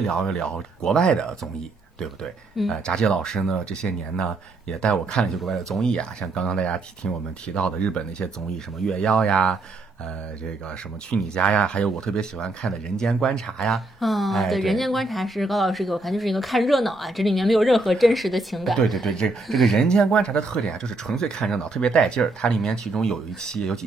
聊一聊国外的综艺，对不对？嗯呃，炸姐老师呢，这些年呢也带我看了一些国外的综艺啊，像刚刚大家听听我们提到的日本的一些综艺，什么月曜呀，呃，这个什么去你家呀，还有我特别喜欢看的人间观察呀。嗯，对，哎对人间观察是高老师给我看，就是一个看热闹啊，这里面没有任何真实的情感。对对对，这这个人间观察的特点啊，就是纯粹看热闹，特别带劲儿。它里面其中有一期有几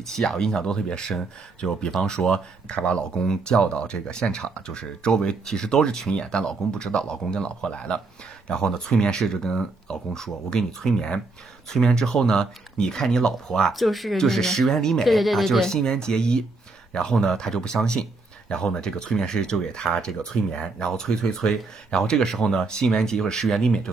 期啊，我印象都特别深。就比方说，她把老公叫到这个现场，就是周围其实都是群演，但老公不知道，老公跟老婆来了。然后呢，催眠师就跟老公说：“我给你催眠，催眠之后呢，你看你老婆啊，就是就是石原里美啊，就是新垣结衣。然后呢，他就不相信。然后呢，这个催眠师就给他这个催眠，然后催催催。然后这个时候呢，新垣结衣或者石原里美就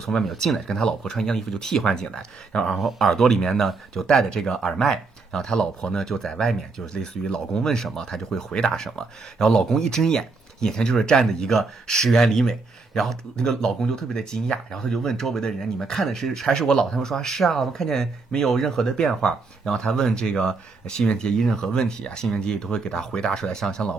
从外面就进来，跟他老婆穿一样的衣服就替换进来。然后然后耳朵里面呢就戴着这个耳麦。然后他老婆呢就在外面，就是类似于老公问什么，他就会回答什么。然后老公一睁眼，眼前就是站着一个石原里美。然后那个老公就特别的惊讶，然后他就问周围的人：“你们看的是还是我老？”他们说：“是啊，我们看见没有任何的变化。”然后他问这个新垣结衣任何问题啊，新垣结衣都会给他回答出来像像老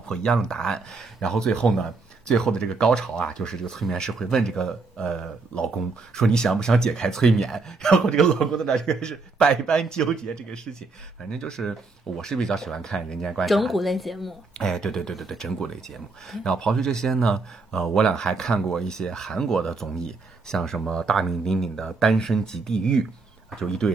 婆一样的答案。然后最后呢，最后的这个高潮啊，就是这个催眠师会问这个呃老公说：“你想不想解开催眠？”然后这个老公在那这个是百般纠结这个事情。反正就是我是比较喜欢看《人间观察》整蛊类节目，哎，对对对对对，整蛊类节目。然后刨去这些呢，呃，我俩还看过一些韩国的综艺，像什么大名鼎鼎的《单身即地狱》，就一堆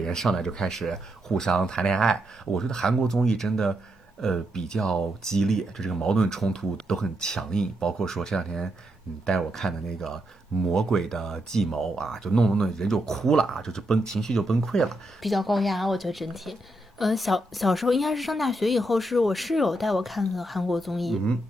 人上来就开始互相谈恋爱。我觉得韩国综艺真的，呃，比较激烈，就这个矛盾冲突都很强硬。包括说这两天你带我看的那个《魔鬼的计谋》啊，就弄弄弄人就哭了啊，就就崩情绪就崩溃了。比较高压，我觉得整体。呃，小小时候应该是上大学以后，是我室友带我看的韩国综艺。嗯，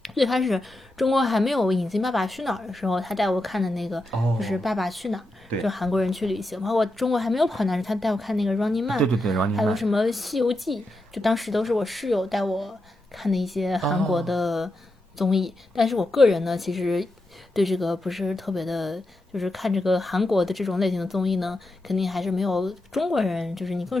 最开始中国还没有《引进爸爸去哪儿》的时候，他带我看的那个哦就是《爸爸去哪儿》对就韩国人去旅行。包括中国还没有跑男时，他带我看那个《Running Man》，对对对，，Running Man，还有什么《西游记》，就当时都是我室友带我看的一些韩国的综艺。但是我个人呢，其实对这个不是特别的，就是看这个韩国的这种类型的综艺呢，肯定还是没有中国人，就是你更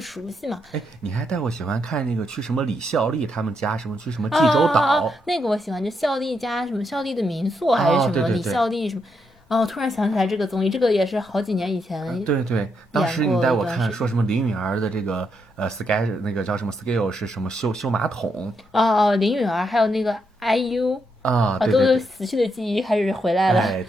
熟悉嘛。哎，你还带我喜欢看那个去什么李孝利他们家，什么去什么济州啊岛。那个我喜欢，就孝利家什么孝利的民宿还是什么李孝利什么。哦，突然想起来这个综艺，这个也是好几年以前。对对，当时你带我看说什么林允儿的这个呃 sky 那个叫什么 scale 是什么修修马桶哦哦，林允儿还有那个 IU 啊？啊，对对对，都有死去的记忆还是回来了。哎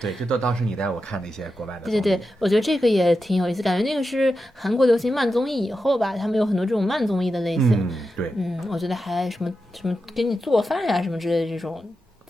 对，这都当时你带我看的一些国外的对对对，我觉得这个也挺有意思，感觉那个是韩国流行慢综艺以后吧，他们有很多这种慢综艺的类型。嗯对嗯，我觉得还什么什么给你做饭呀、什么之类的这种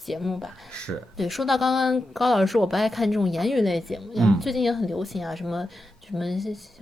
节目吧。是。对，说到刚刚高老师说我不爱看这种言语类节目，最近也很流行啊，什么什么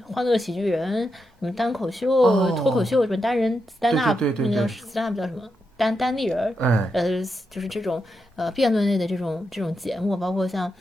欢乐喜剧人，什么单口秀、哦。脱口秀，什么单人 stand up，对对对对。那个叫 stand up 叫什么？单单立人儿，哎。呃，就是这种呃辩论类的这种这种节目，包括像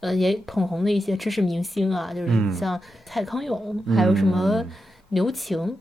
呃也捧红的一些知识明星啊，就是嗯。像蔡康永，还有什么嗯刘晴，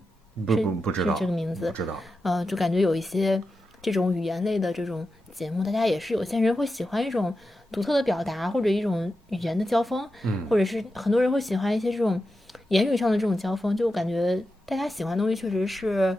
不知道这个名字不知道。呃，就感觉有一些这种语言类的这种节目，大家也是有些人会喜欢一种独特的表达，或者一种语言的交锋，嗯或者是很多人会喜欢一些这种言语上的这种交锋，就感觉大家喜欢的东西确实是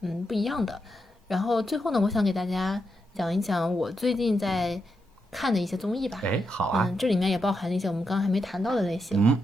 嗯不一样的。然后最后呢，我想给大家讲一讲我最近在看的一些综艺吧。哎好啊嗯，这里面也包含了一些我们刚刚还没谈到的类型，嗯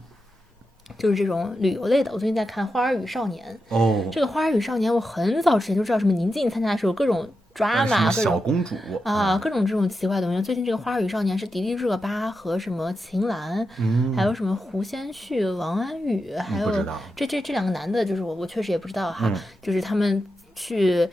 就是这种旅游类的。我最近在看《花儿与少年》，哦，这个《花儿与少年》，我很早之前就知道，什么宁静参加的时候各种抓马，小公主啊，各种这种奇怪的东西。最近这个《花儿与少年》是迪丽热巴和什么秦岚，嗯。还有什么胡先煦、王安宇，还有这这这两个男的，就是我我确实也不知道哈，嗯。就是他们去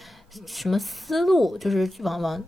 什么丝路，就是往往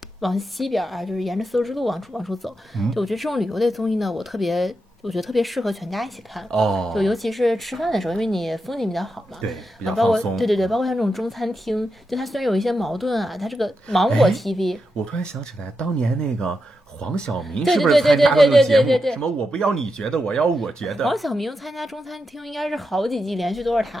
往西边儿啊，就是沿着丝绸之路往出往出走。嗯。就我觉得这种旅游类综艺呢，我特别我觉得特别适合全家一起看。哦就尤其是吃饭的时候，因为你风景比较好嘛，对包括对对对，包括像这种中餐厅，就它虽然有一些矛盾啊，它这个芒果哎 TV，我突然想起来，当年那个黄晓明对是不是对对对对参加过那个节目？对对对对什么我不要你觉得，我要我觉得黄。晓明参加中餐厅应该是好几季连续都是他。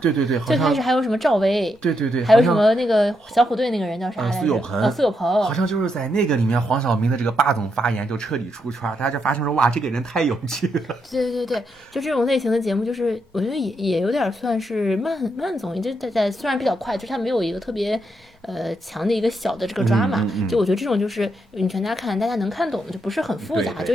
对对对，好最开始还有什么赵薇，对对对，还有什么那个小虎队那个人叫啥呃来着？苏有朋啊，苏有朋。好像就是在那个里面，黄晓明的这个霸总发言就彻底出圈，大家就发现说哇，这个人太有趣了。对对对，就这种类型的节目，就是我觉得也也有点算是慢慢综艺，就在在虽然比较快，就是它没有一个特别呃强的一个小的这个抓马，嗯嗯就我觉得这种就是你全家看，大家能看看懂，就不是很复杂。就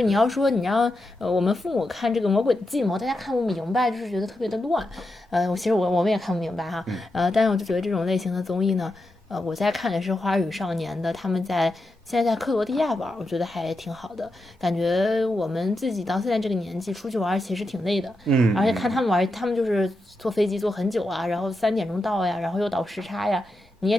你要说你让呃我们父母看这个《魔鬼的计谋》，大家看不明白，就是觉得特别的乱。呃，我其实我我们也看不明白哈。呃，但是我就觉得这种类型的综艺呢，呃，我在看的是《花儿与少年》的，他们在现在在克罗地亚玩，我觉得还挺好的。感觉我们自己到现在这个年纪出去玩，其实挺累的。嗯而且看他们玩，他们就是坐飞机坐很久啊，然后三点钟到呀，然后又倒时差呀，你也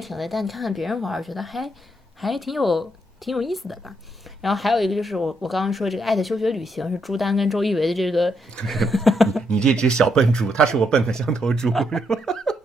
挺累。但你看看别人玩，觉得还还挺有挺有意思的吧。然后还有一个就是我我刚刚说这个《爱的休学旅行》是朱丹跟周一围的这个 你这只小笨猪，它是我笨的像头猪，是吧？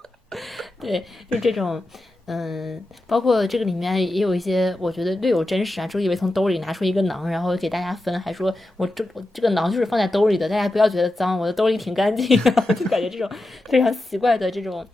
对，就这种，嗯，包括这个里面也有一些我觉得略有真实啊。周一围从兜里拿出一个囊，然后给大家分，还说我这我这个囊就是放在兜里的，大家不要觉得脏，我的兜里挺干净的，就感觉这种非常奇怪的这种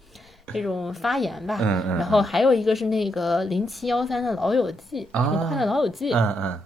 这种发言吧。嗯嗯然后还有一个是那个零七幺三的《老友记》，啊快乐老友记》嗯嗯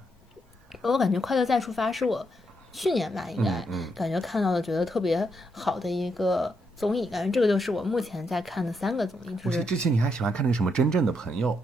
我感觉《快乐再出发》是我去年吧，应该、嗯嗯感觉看到的，觉得特别好的一个综艺。感觉这个就是我目前在看的三个综艺，就不是是之前你还喜欢看那个什么真正的朋友，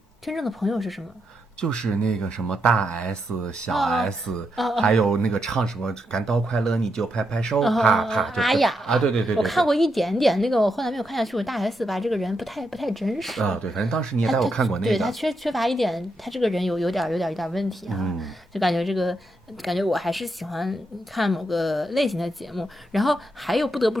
真正的朋友是什么？就是那个什么大 S、小啊 S，、啊啊还有那个唱什么感到快乐你就拍拍手，啊啪啪，就是啊，对对对对，我看过一点点，那个我后来没有看下去。我大 S 吧，这个人不太不太真实。啊，对，反正当时你也带我看过那个对他，缺缺乏一点，他这个人有有点有点有点问题啊，嗯就感觉这个感觉我还是喜欢看某个类型的节目。然后还有不得不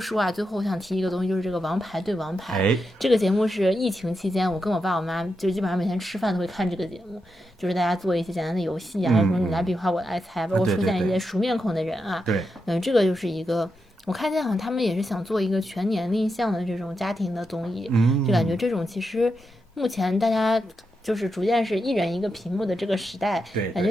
说啊，最后我想提一个东西，就是这个《王牌对王牌》。哎，这个节目是疫情期间，我跟我爸我妈就基本上每天吃饭都会看这个节目，就是大家做一些简单的游戏啊，嗯什么你来比划我来猜，包括出现一些熟面孔的人啊，对，嗯，这个就是一个，我看见好像他们也是想做一个全年龄向的这种家庭的综艺，嗯，就感觉这种其实目前大家就是逐渐是一人一个屏幕的这个时代，对，感觉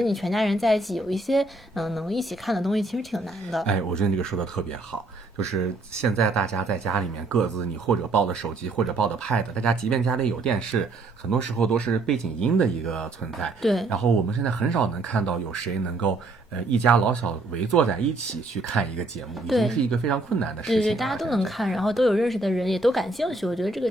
你全家人在一起有一些嗯能一起看的东西，其实挺难的。哎，我觉得这个说的特别好，就是现在大家在家里面各自，你或者抱的手机，或者抱的 Pad，大家即便家里有电视，很多时候都是背景音的一个存在。对然后我们现在很少能看到有谁能够呃一家老小围坐在一起去看一个节目，已经是一个非常困难的事情。对对，大家都能看，然后都有认识的人，也都感兴趣。我觉得这个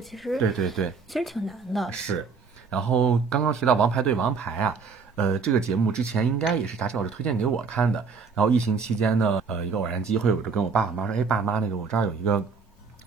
其实对对对，其实挺难的。是。然后刚刚提到《王牌对王牌》啊，呃，这个节目之前应该也是炸鸡老师推荐给我看的。然后疫情期间呢，呃，一个偶然机会，我就跟我爸我妈说，哎，爸妈，那个我这儿有一个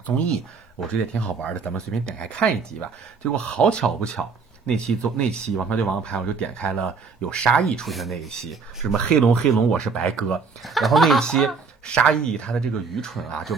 综艺，我觉得也挺好玩的，咱们随便点开看一集吧。结果好巧不巧，那期综那期《王牌对王牌》，我就点开了有沙溢出现的那一期，什么黑龙黑龙我是白鸽，然后那一期沙溢他的这个愚蠢啊，就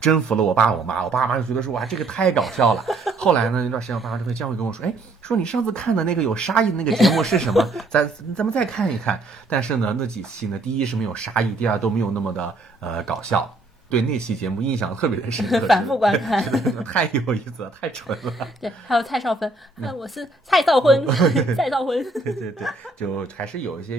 征服了我爸我妈，我爸妈就觉得说哇这个太搞笑了。后来呢，那段时间我爸妈就会这样跟我说，哎，说你上次看的那个有沙溢的那个节目是什么？咱咱们再看一看。但是呢，那几期呢，第一是没有沙溢，第二都没有那么的呃搞笑。对那期节目印象特别的深刻，反复观看太有意思了，太蠢了。对，还有蔡少芬，啊，我是蔡少芬，蔡少芬。对对对，就还是有一些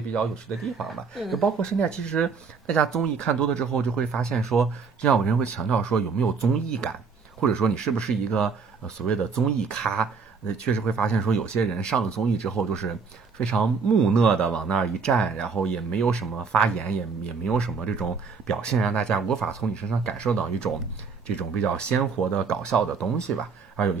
比较有趣的地方吧。嗯就包括现在，其实大家综艺看多了之后，就会发现说，这样有人会强调说有没有综艺感，或者说你是不是一个呃所谓的综艺咖。那，确实会发现说，有些人上了综艺之后，就是非常木讷的往那儿一站，然后也没有什么发言，也也没有什么这种表现，让大家无法从你身上感受到一种这种比较鲜活的搞笑的东西吧。而有一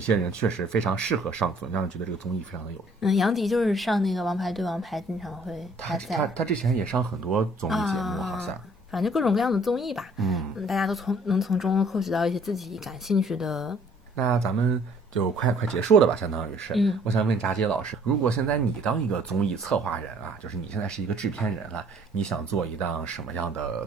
些人确实非常适合上综艺，让人觉得这个综艺非常的有嗯，杨迪就是上那个《王牌对王牌》，经常会他他他之前也上很多综艺节目，好像啊，反正就各种各样的综艺吧，嗯。嗯，大家都从能从中获取到一些自己感兴趣的。那咱们就快快结束了吧，相当于是。嗯我想问炸鸡老师，如果现在你当一个综艺策划人啊，就是你现在是一个制片人了，你想做一档什么样的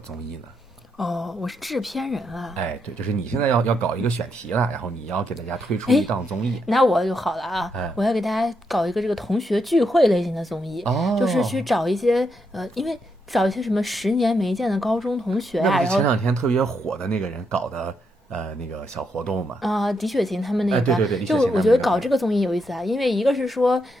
综艺呢？哦，我是制片人啊，哎，对，就是你现在要要搞一个选题了，然后你要给大家推出哎一档综艺。那我就好了啊！哎我要给大家搞一个这个同学聚会类型的综艺，哦就是去找一些呃，因为找一些什么十年没见的高中同学啊，那不是前两天特别火的那个人搞的呃那个小活动嘛？啊，李雪琴他们那个，哎对对对就我觉得搞这个综艺有意思啊，因为一个是说，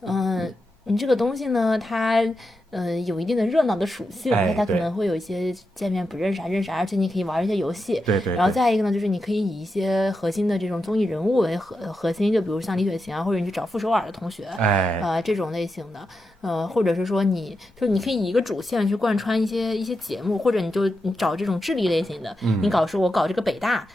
嗯、你这个东西呢，它呃有一定的热闹的属性，哎它它可能会有一些见面不认识啊，认识啊，而且你可以玩一些游戏。对对然后，再一个呢，就是你可以以一些核心的这种综艺人物为核核心，就比如像李雪琴啊，或者你去找傅首尔的同学，哎，呃，这种类型的，呃，或者是说你就你可以以一个主线去贯穿一些一些节目，或者你就你找这种智力类型的，嗯。你搞说我搞这个北大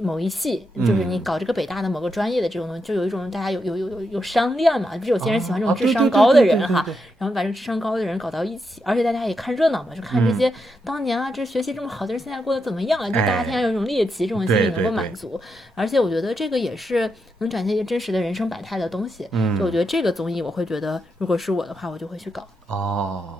某一系，就是嗯你搞这个北大的某个专业的这种东西，就有一种大家有有有有有商量嘛，不是有些人喜欢这种哦智商高的人哈，然后把这个智商高的人搞到一起，而且大家也看热闹嘛，就看这些当年啊，这学习这么好的人现在过得怎么样啊，就大家天然有一种猎奇这种心理能够满足，而且我觉得这个也是能展现一些真实的人生百态的东西。嗯就我觉得这个综艺，我会觉得如果是我的话，我就会去搞。哦。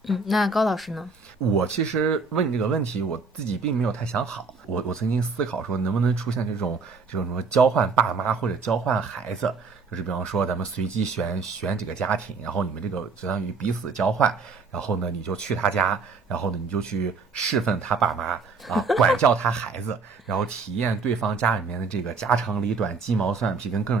嗯，那高老师呢？我其实问你这个问题，我自己并没有太想好。我我曾经思考说，能不能出现这种这种什么交换爸妈或者交换孩子，就是比方说咱们随机选选几个家庭，然后你们这个相当于彼此交换，然后呢你就去他家，然后呢你就去侍奉他爸妈啊，管教他孩子，然后体验对方家里面的这个家长里短、鸡毛蒜皮跟更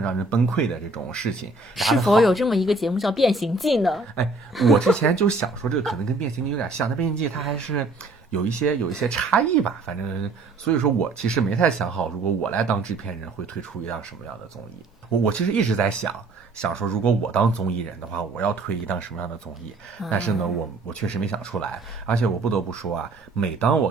让人崩溃的这种事情。是否有这么一个节目叫《变形记》呢？哎，我之前就想说这个可能跟变形记有点像，但变形记它还是有一些有一些差异吧。反正所以说我其实没太想好，如果我来当制片人，会推出一档什么样的综艺。我我其实一直在想。想说，如果我当综艺人的话，我要推一档什么样的综艺？但是呢，我我确实没想出来。而且我不得不说啊，每当我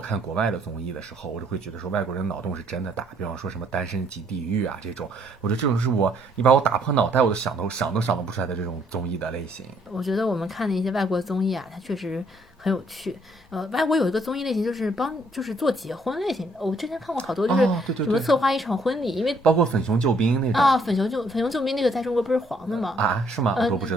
看国外的综艺的时候，我就会觉得说，外国人脑洞是真的大。比方说什么《单身即地狱》啊这种，我觉得这种是我你把我打破脑袋，我都想都想都想都不出来的这种综艺的类型。我觉得我们看的一些外国综艺啊，它确实很有趣。呃，外国有一个综艺类型，就是帮就是做结婚类型的。我之前看过好多，就是什么策划一场婚礼，因为包括粉熊救兵那种啊，粉熊救粉熊救兵那个在中国不是黄的吗？啊，是吗？我呃都不知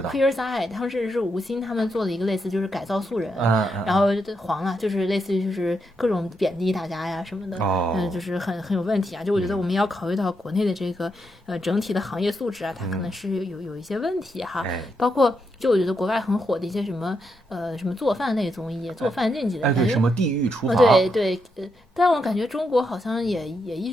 道。Queer Eye 当时是吴昕他们做的一个类似就是改造素人，嗯嗯然后黄了，就是类似于就是各种贬低大家呀什么的，哦嗯，就是很很有问题啊。就我觉得我们要考虑到国内的这个呃整体的行业素质啊，它可能是有有一些问题哈。哎包括就我觉得国外很火的一些什么呃什么做饭类综艺，做饭禁忌的，哎，对，什么地狱厨呃房？对对，呃，但我感觉中国好像也也一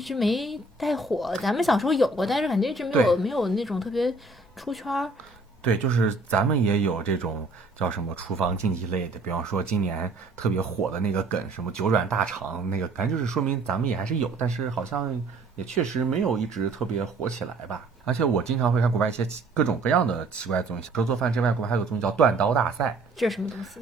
直没太火。咱们小时候有过，但是感觉一直没有没有那种特别出圈儿。对，就是咱们也有这种叫什么厨房竞技类的，比方说今年特别火的那个梗，什么九转大肠那个，反正就是说明咱们也还是有，但是好像也确实没有一直特别火起来吧。而且我经常会看国外一些奇各种各样的奇怪综艺，除了做饭之外，国外还有个综艺叫断刀大赛，这是什么东西？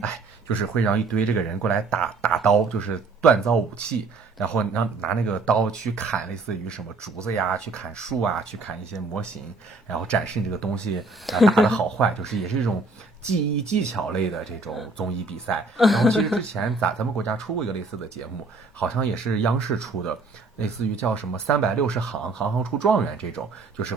哎，就是会让一堆这个人过来打打刀，就是锻造武器，然后让拿那个刀去砍类似于什么竹子呀，去砍树啊，去砍一些模型，然后展示你这个东西啊打的好坏，就是也是一种技艺技巧类的这种综艺比赛。然后其实之前咱咱们国家出过一个类似的节目，好像也是央视出的，类似于叫什么三百六十行，行行出状元这种，就是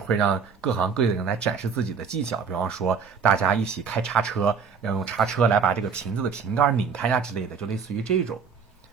会让各行各业的人来展示自己的技巧，比方说大家一起开叉车，要用叉车来把这个瓶子的瓶盖拧开呀之类的，就类似于这种，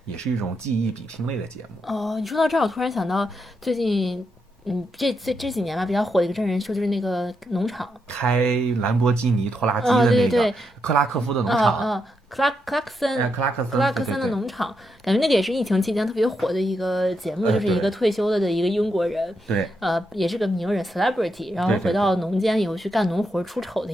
也是一种技艺比拼类的节目。哦，你说到这儿，我突然想到最近，嗯，这这这几年吧比较火的一个真人秀，就是那个农场，开兰博基尼拖拉机哦的那个对对克拉克夫的农啊场，啊，克拉克拉克森，哎克拉克森克拉克森的农场，感觉那个也是疫情期间特别火的一个节目，呃就是一个退休了的一个英国人，对。呃，也是个名人 celebrity，然后回到农间以后去干农活出丑的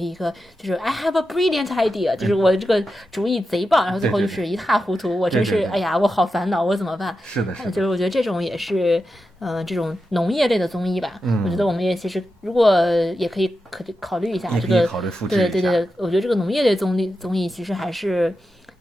一个，就是 I have a brilliant idea，就是我这个主意贼棒，然后最后就是一塌糊涂，我真是哎呀，我好烦恼，我怎么办？是的，是的，就是我觉得这种也是，呃，这种农业类的综艺吧。嗯。我觉得我们也其实如果也可以可考虑一下这个。对对对，我觉得这个农业类综艺综艺其实还是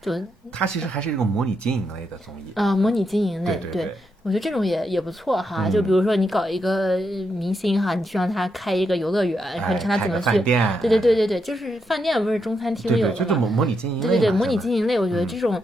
就它其实还是一个模拟经营类的综艺。啊、模拟经营类，对我觉得这种也也不错哈。嗯就比如说你搞一个明星哈，你去让他开一个游乐园，然后你看他怎么去。对对对对对，就是饭店不是中餐厅对对，就有的吗？这模模拟经营类。对对对，模拟经营类，我觉得嗯这种，嗯，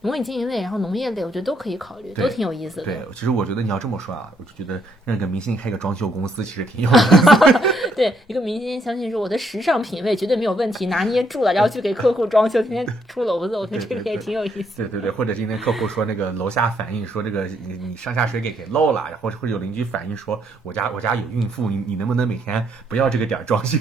模拟经营类，然后农业类，我觉得都可以考虑，都挺有意思的。对，其实我觉得你要这么说啊，我就觉得让一个明星开个装修公司，其实挺有意思的。对，一个明星相信说我的时尚品味绝对没有问题，拿捏住了，然后去给客户装修，天天出篓子，我觉得这个也挺有意思。对对对，或者今天客户说那个楼下反映说这个你你上下水给给漏了，然后或者有邻居反映说我家我家有孕妇，你你能不能每天不要这个点儿装修？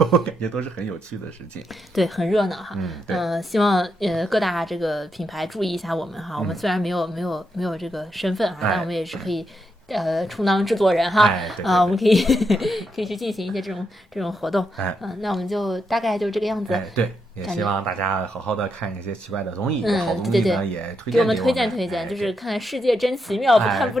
我 感觉都是很有趣的事情。对，很热闹哈。嗯对呃，希望呃各大这个品牌注意一下我们哈。我们虽然没有没有没有这个身份哈，嗯哎。但我们也是可以。呃，充当制作人哈，哎对对啊，我们可以 可以去进行一些这种这种活动，哎。嗯、那我们就大概就这个样子，哎，对，也希望大家好好的看一些奇怪的综艺，好东对对西呢也推荐给我们推荐推荐，哎就是看世界真奇妙，不哎。看不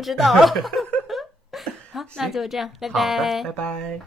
知道。好，那就这样，拜，拜。拜拜。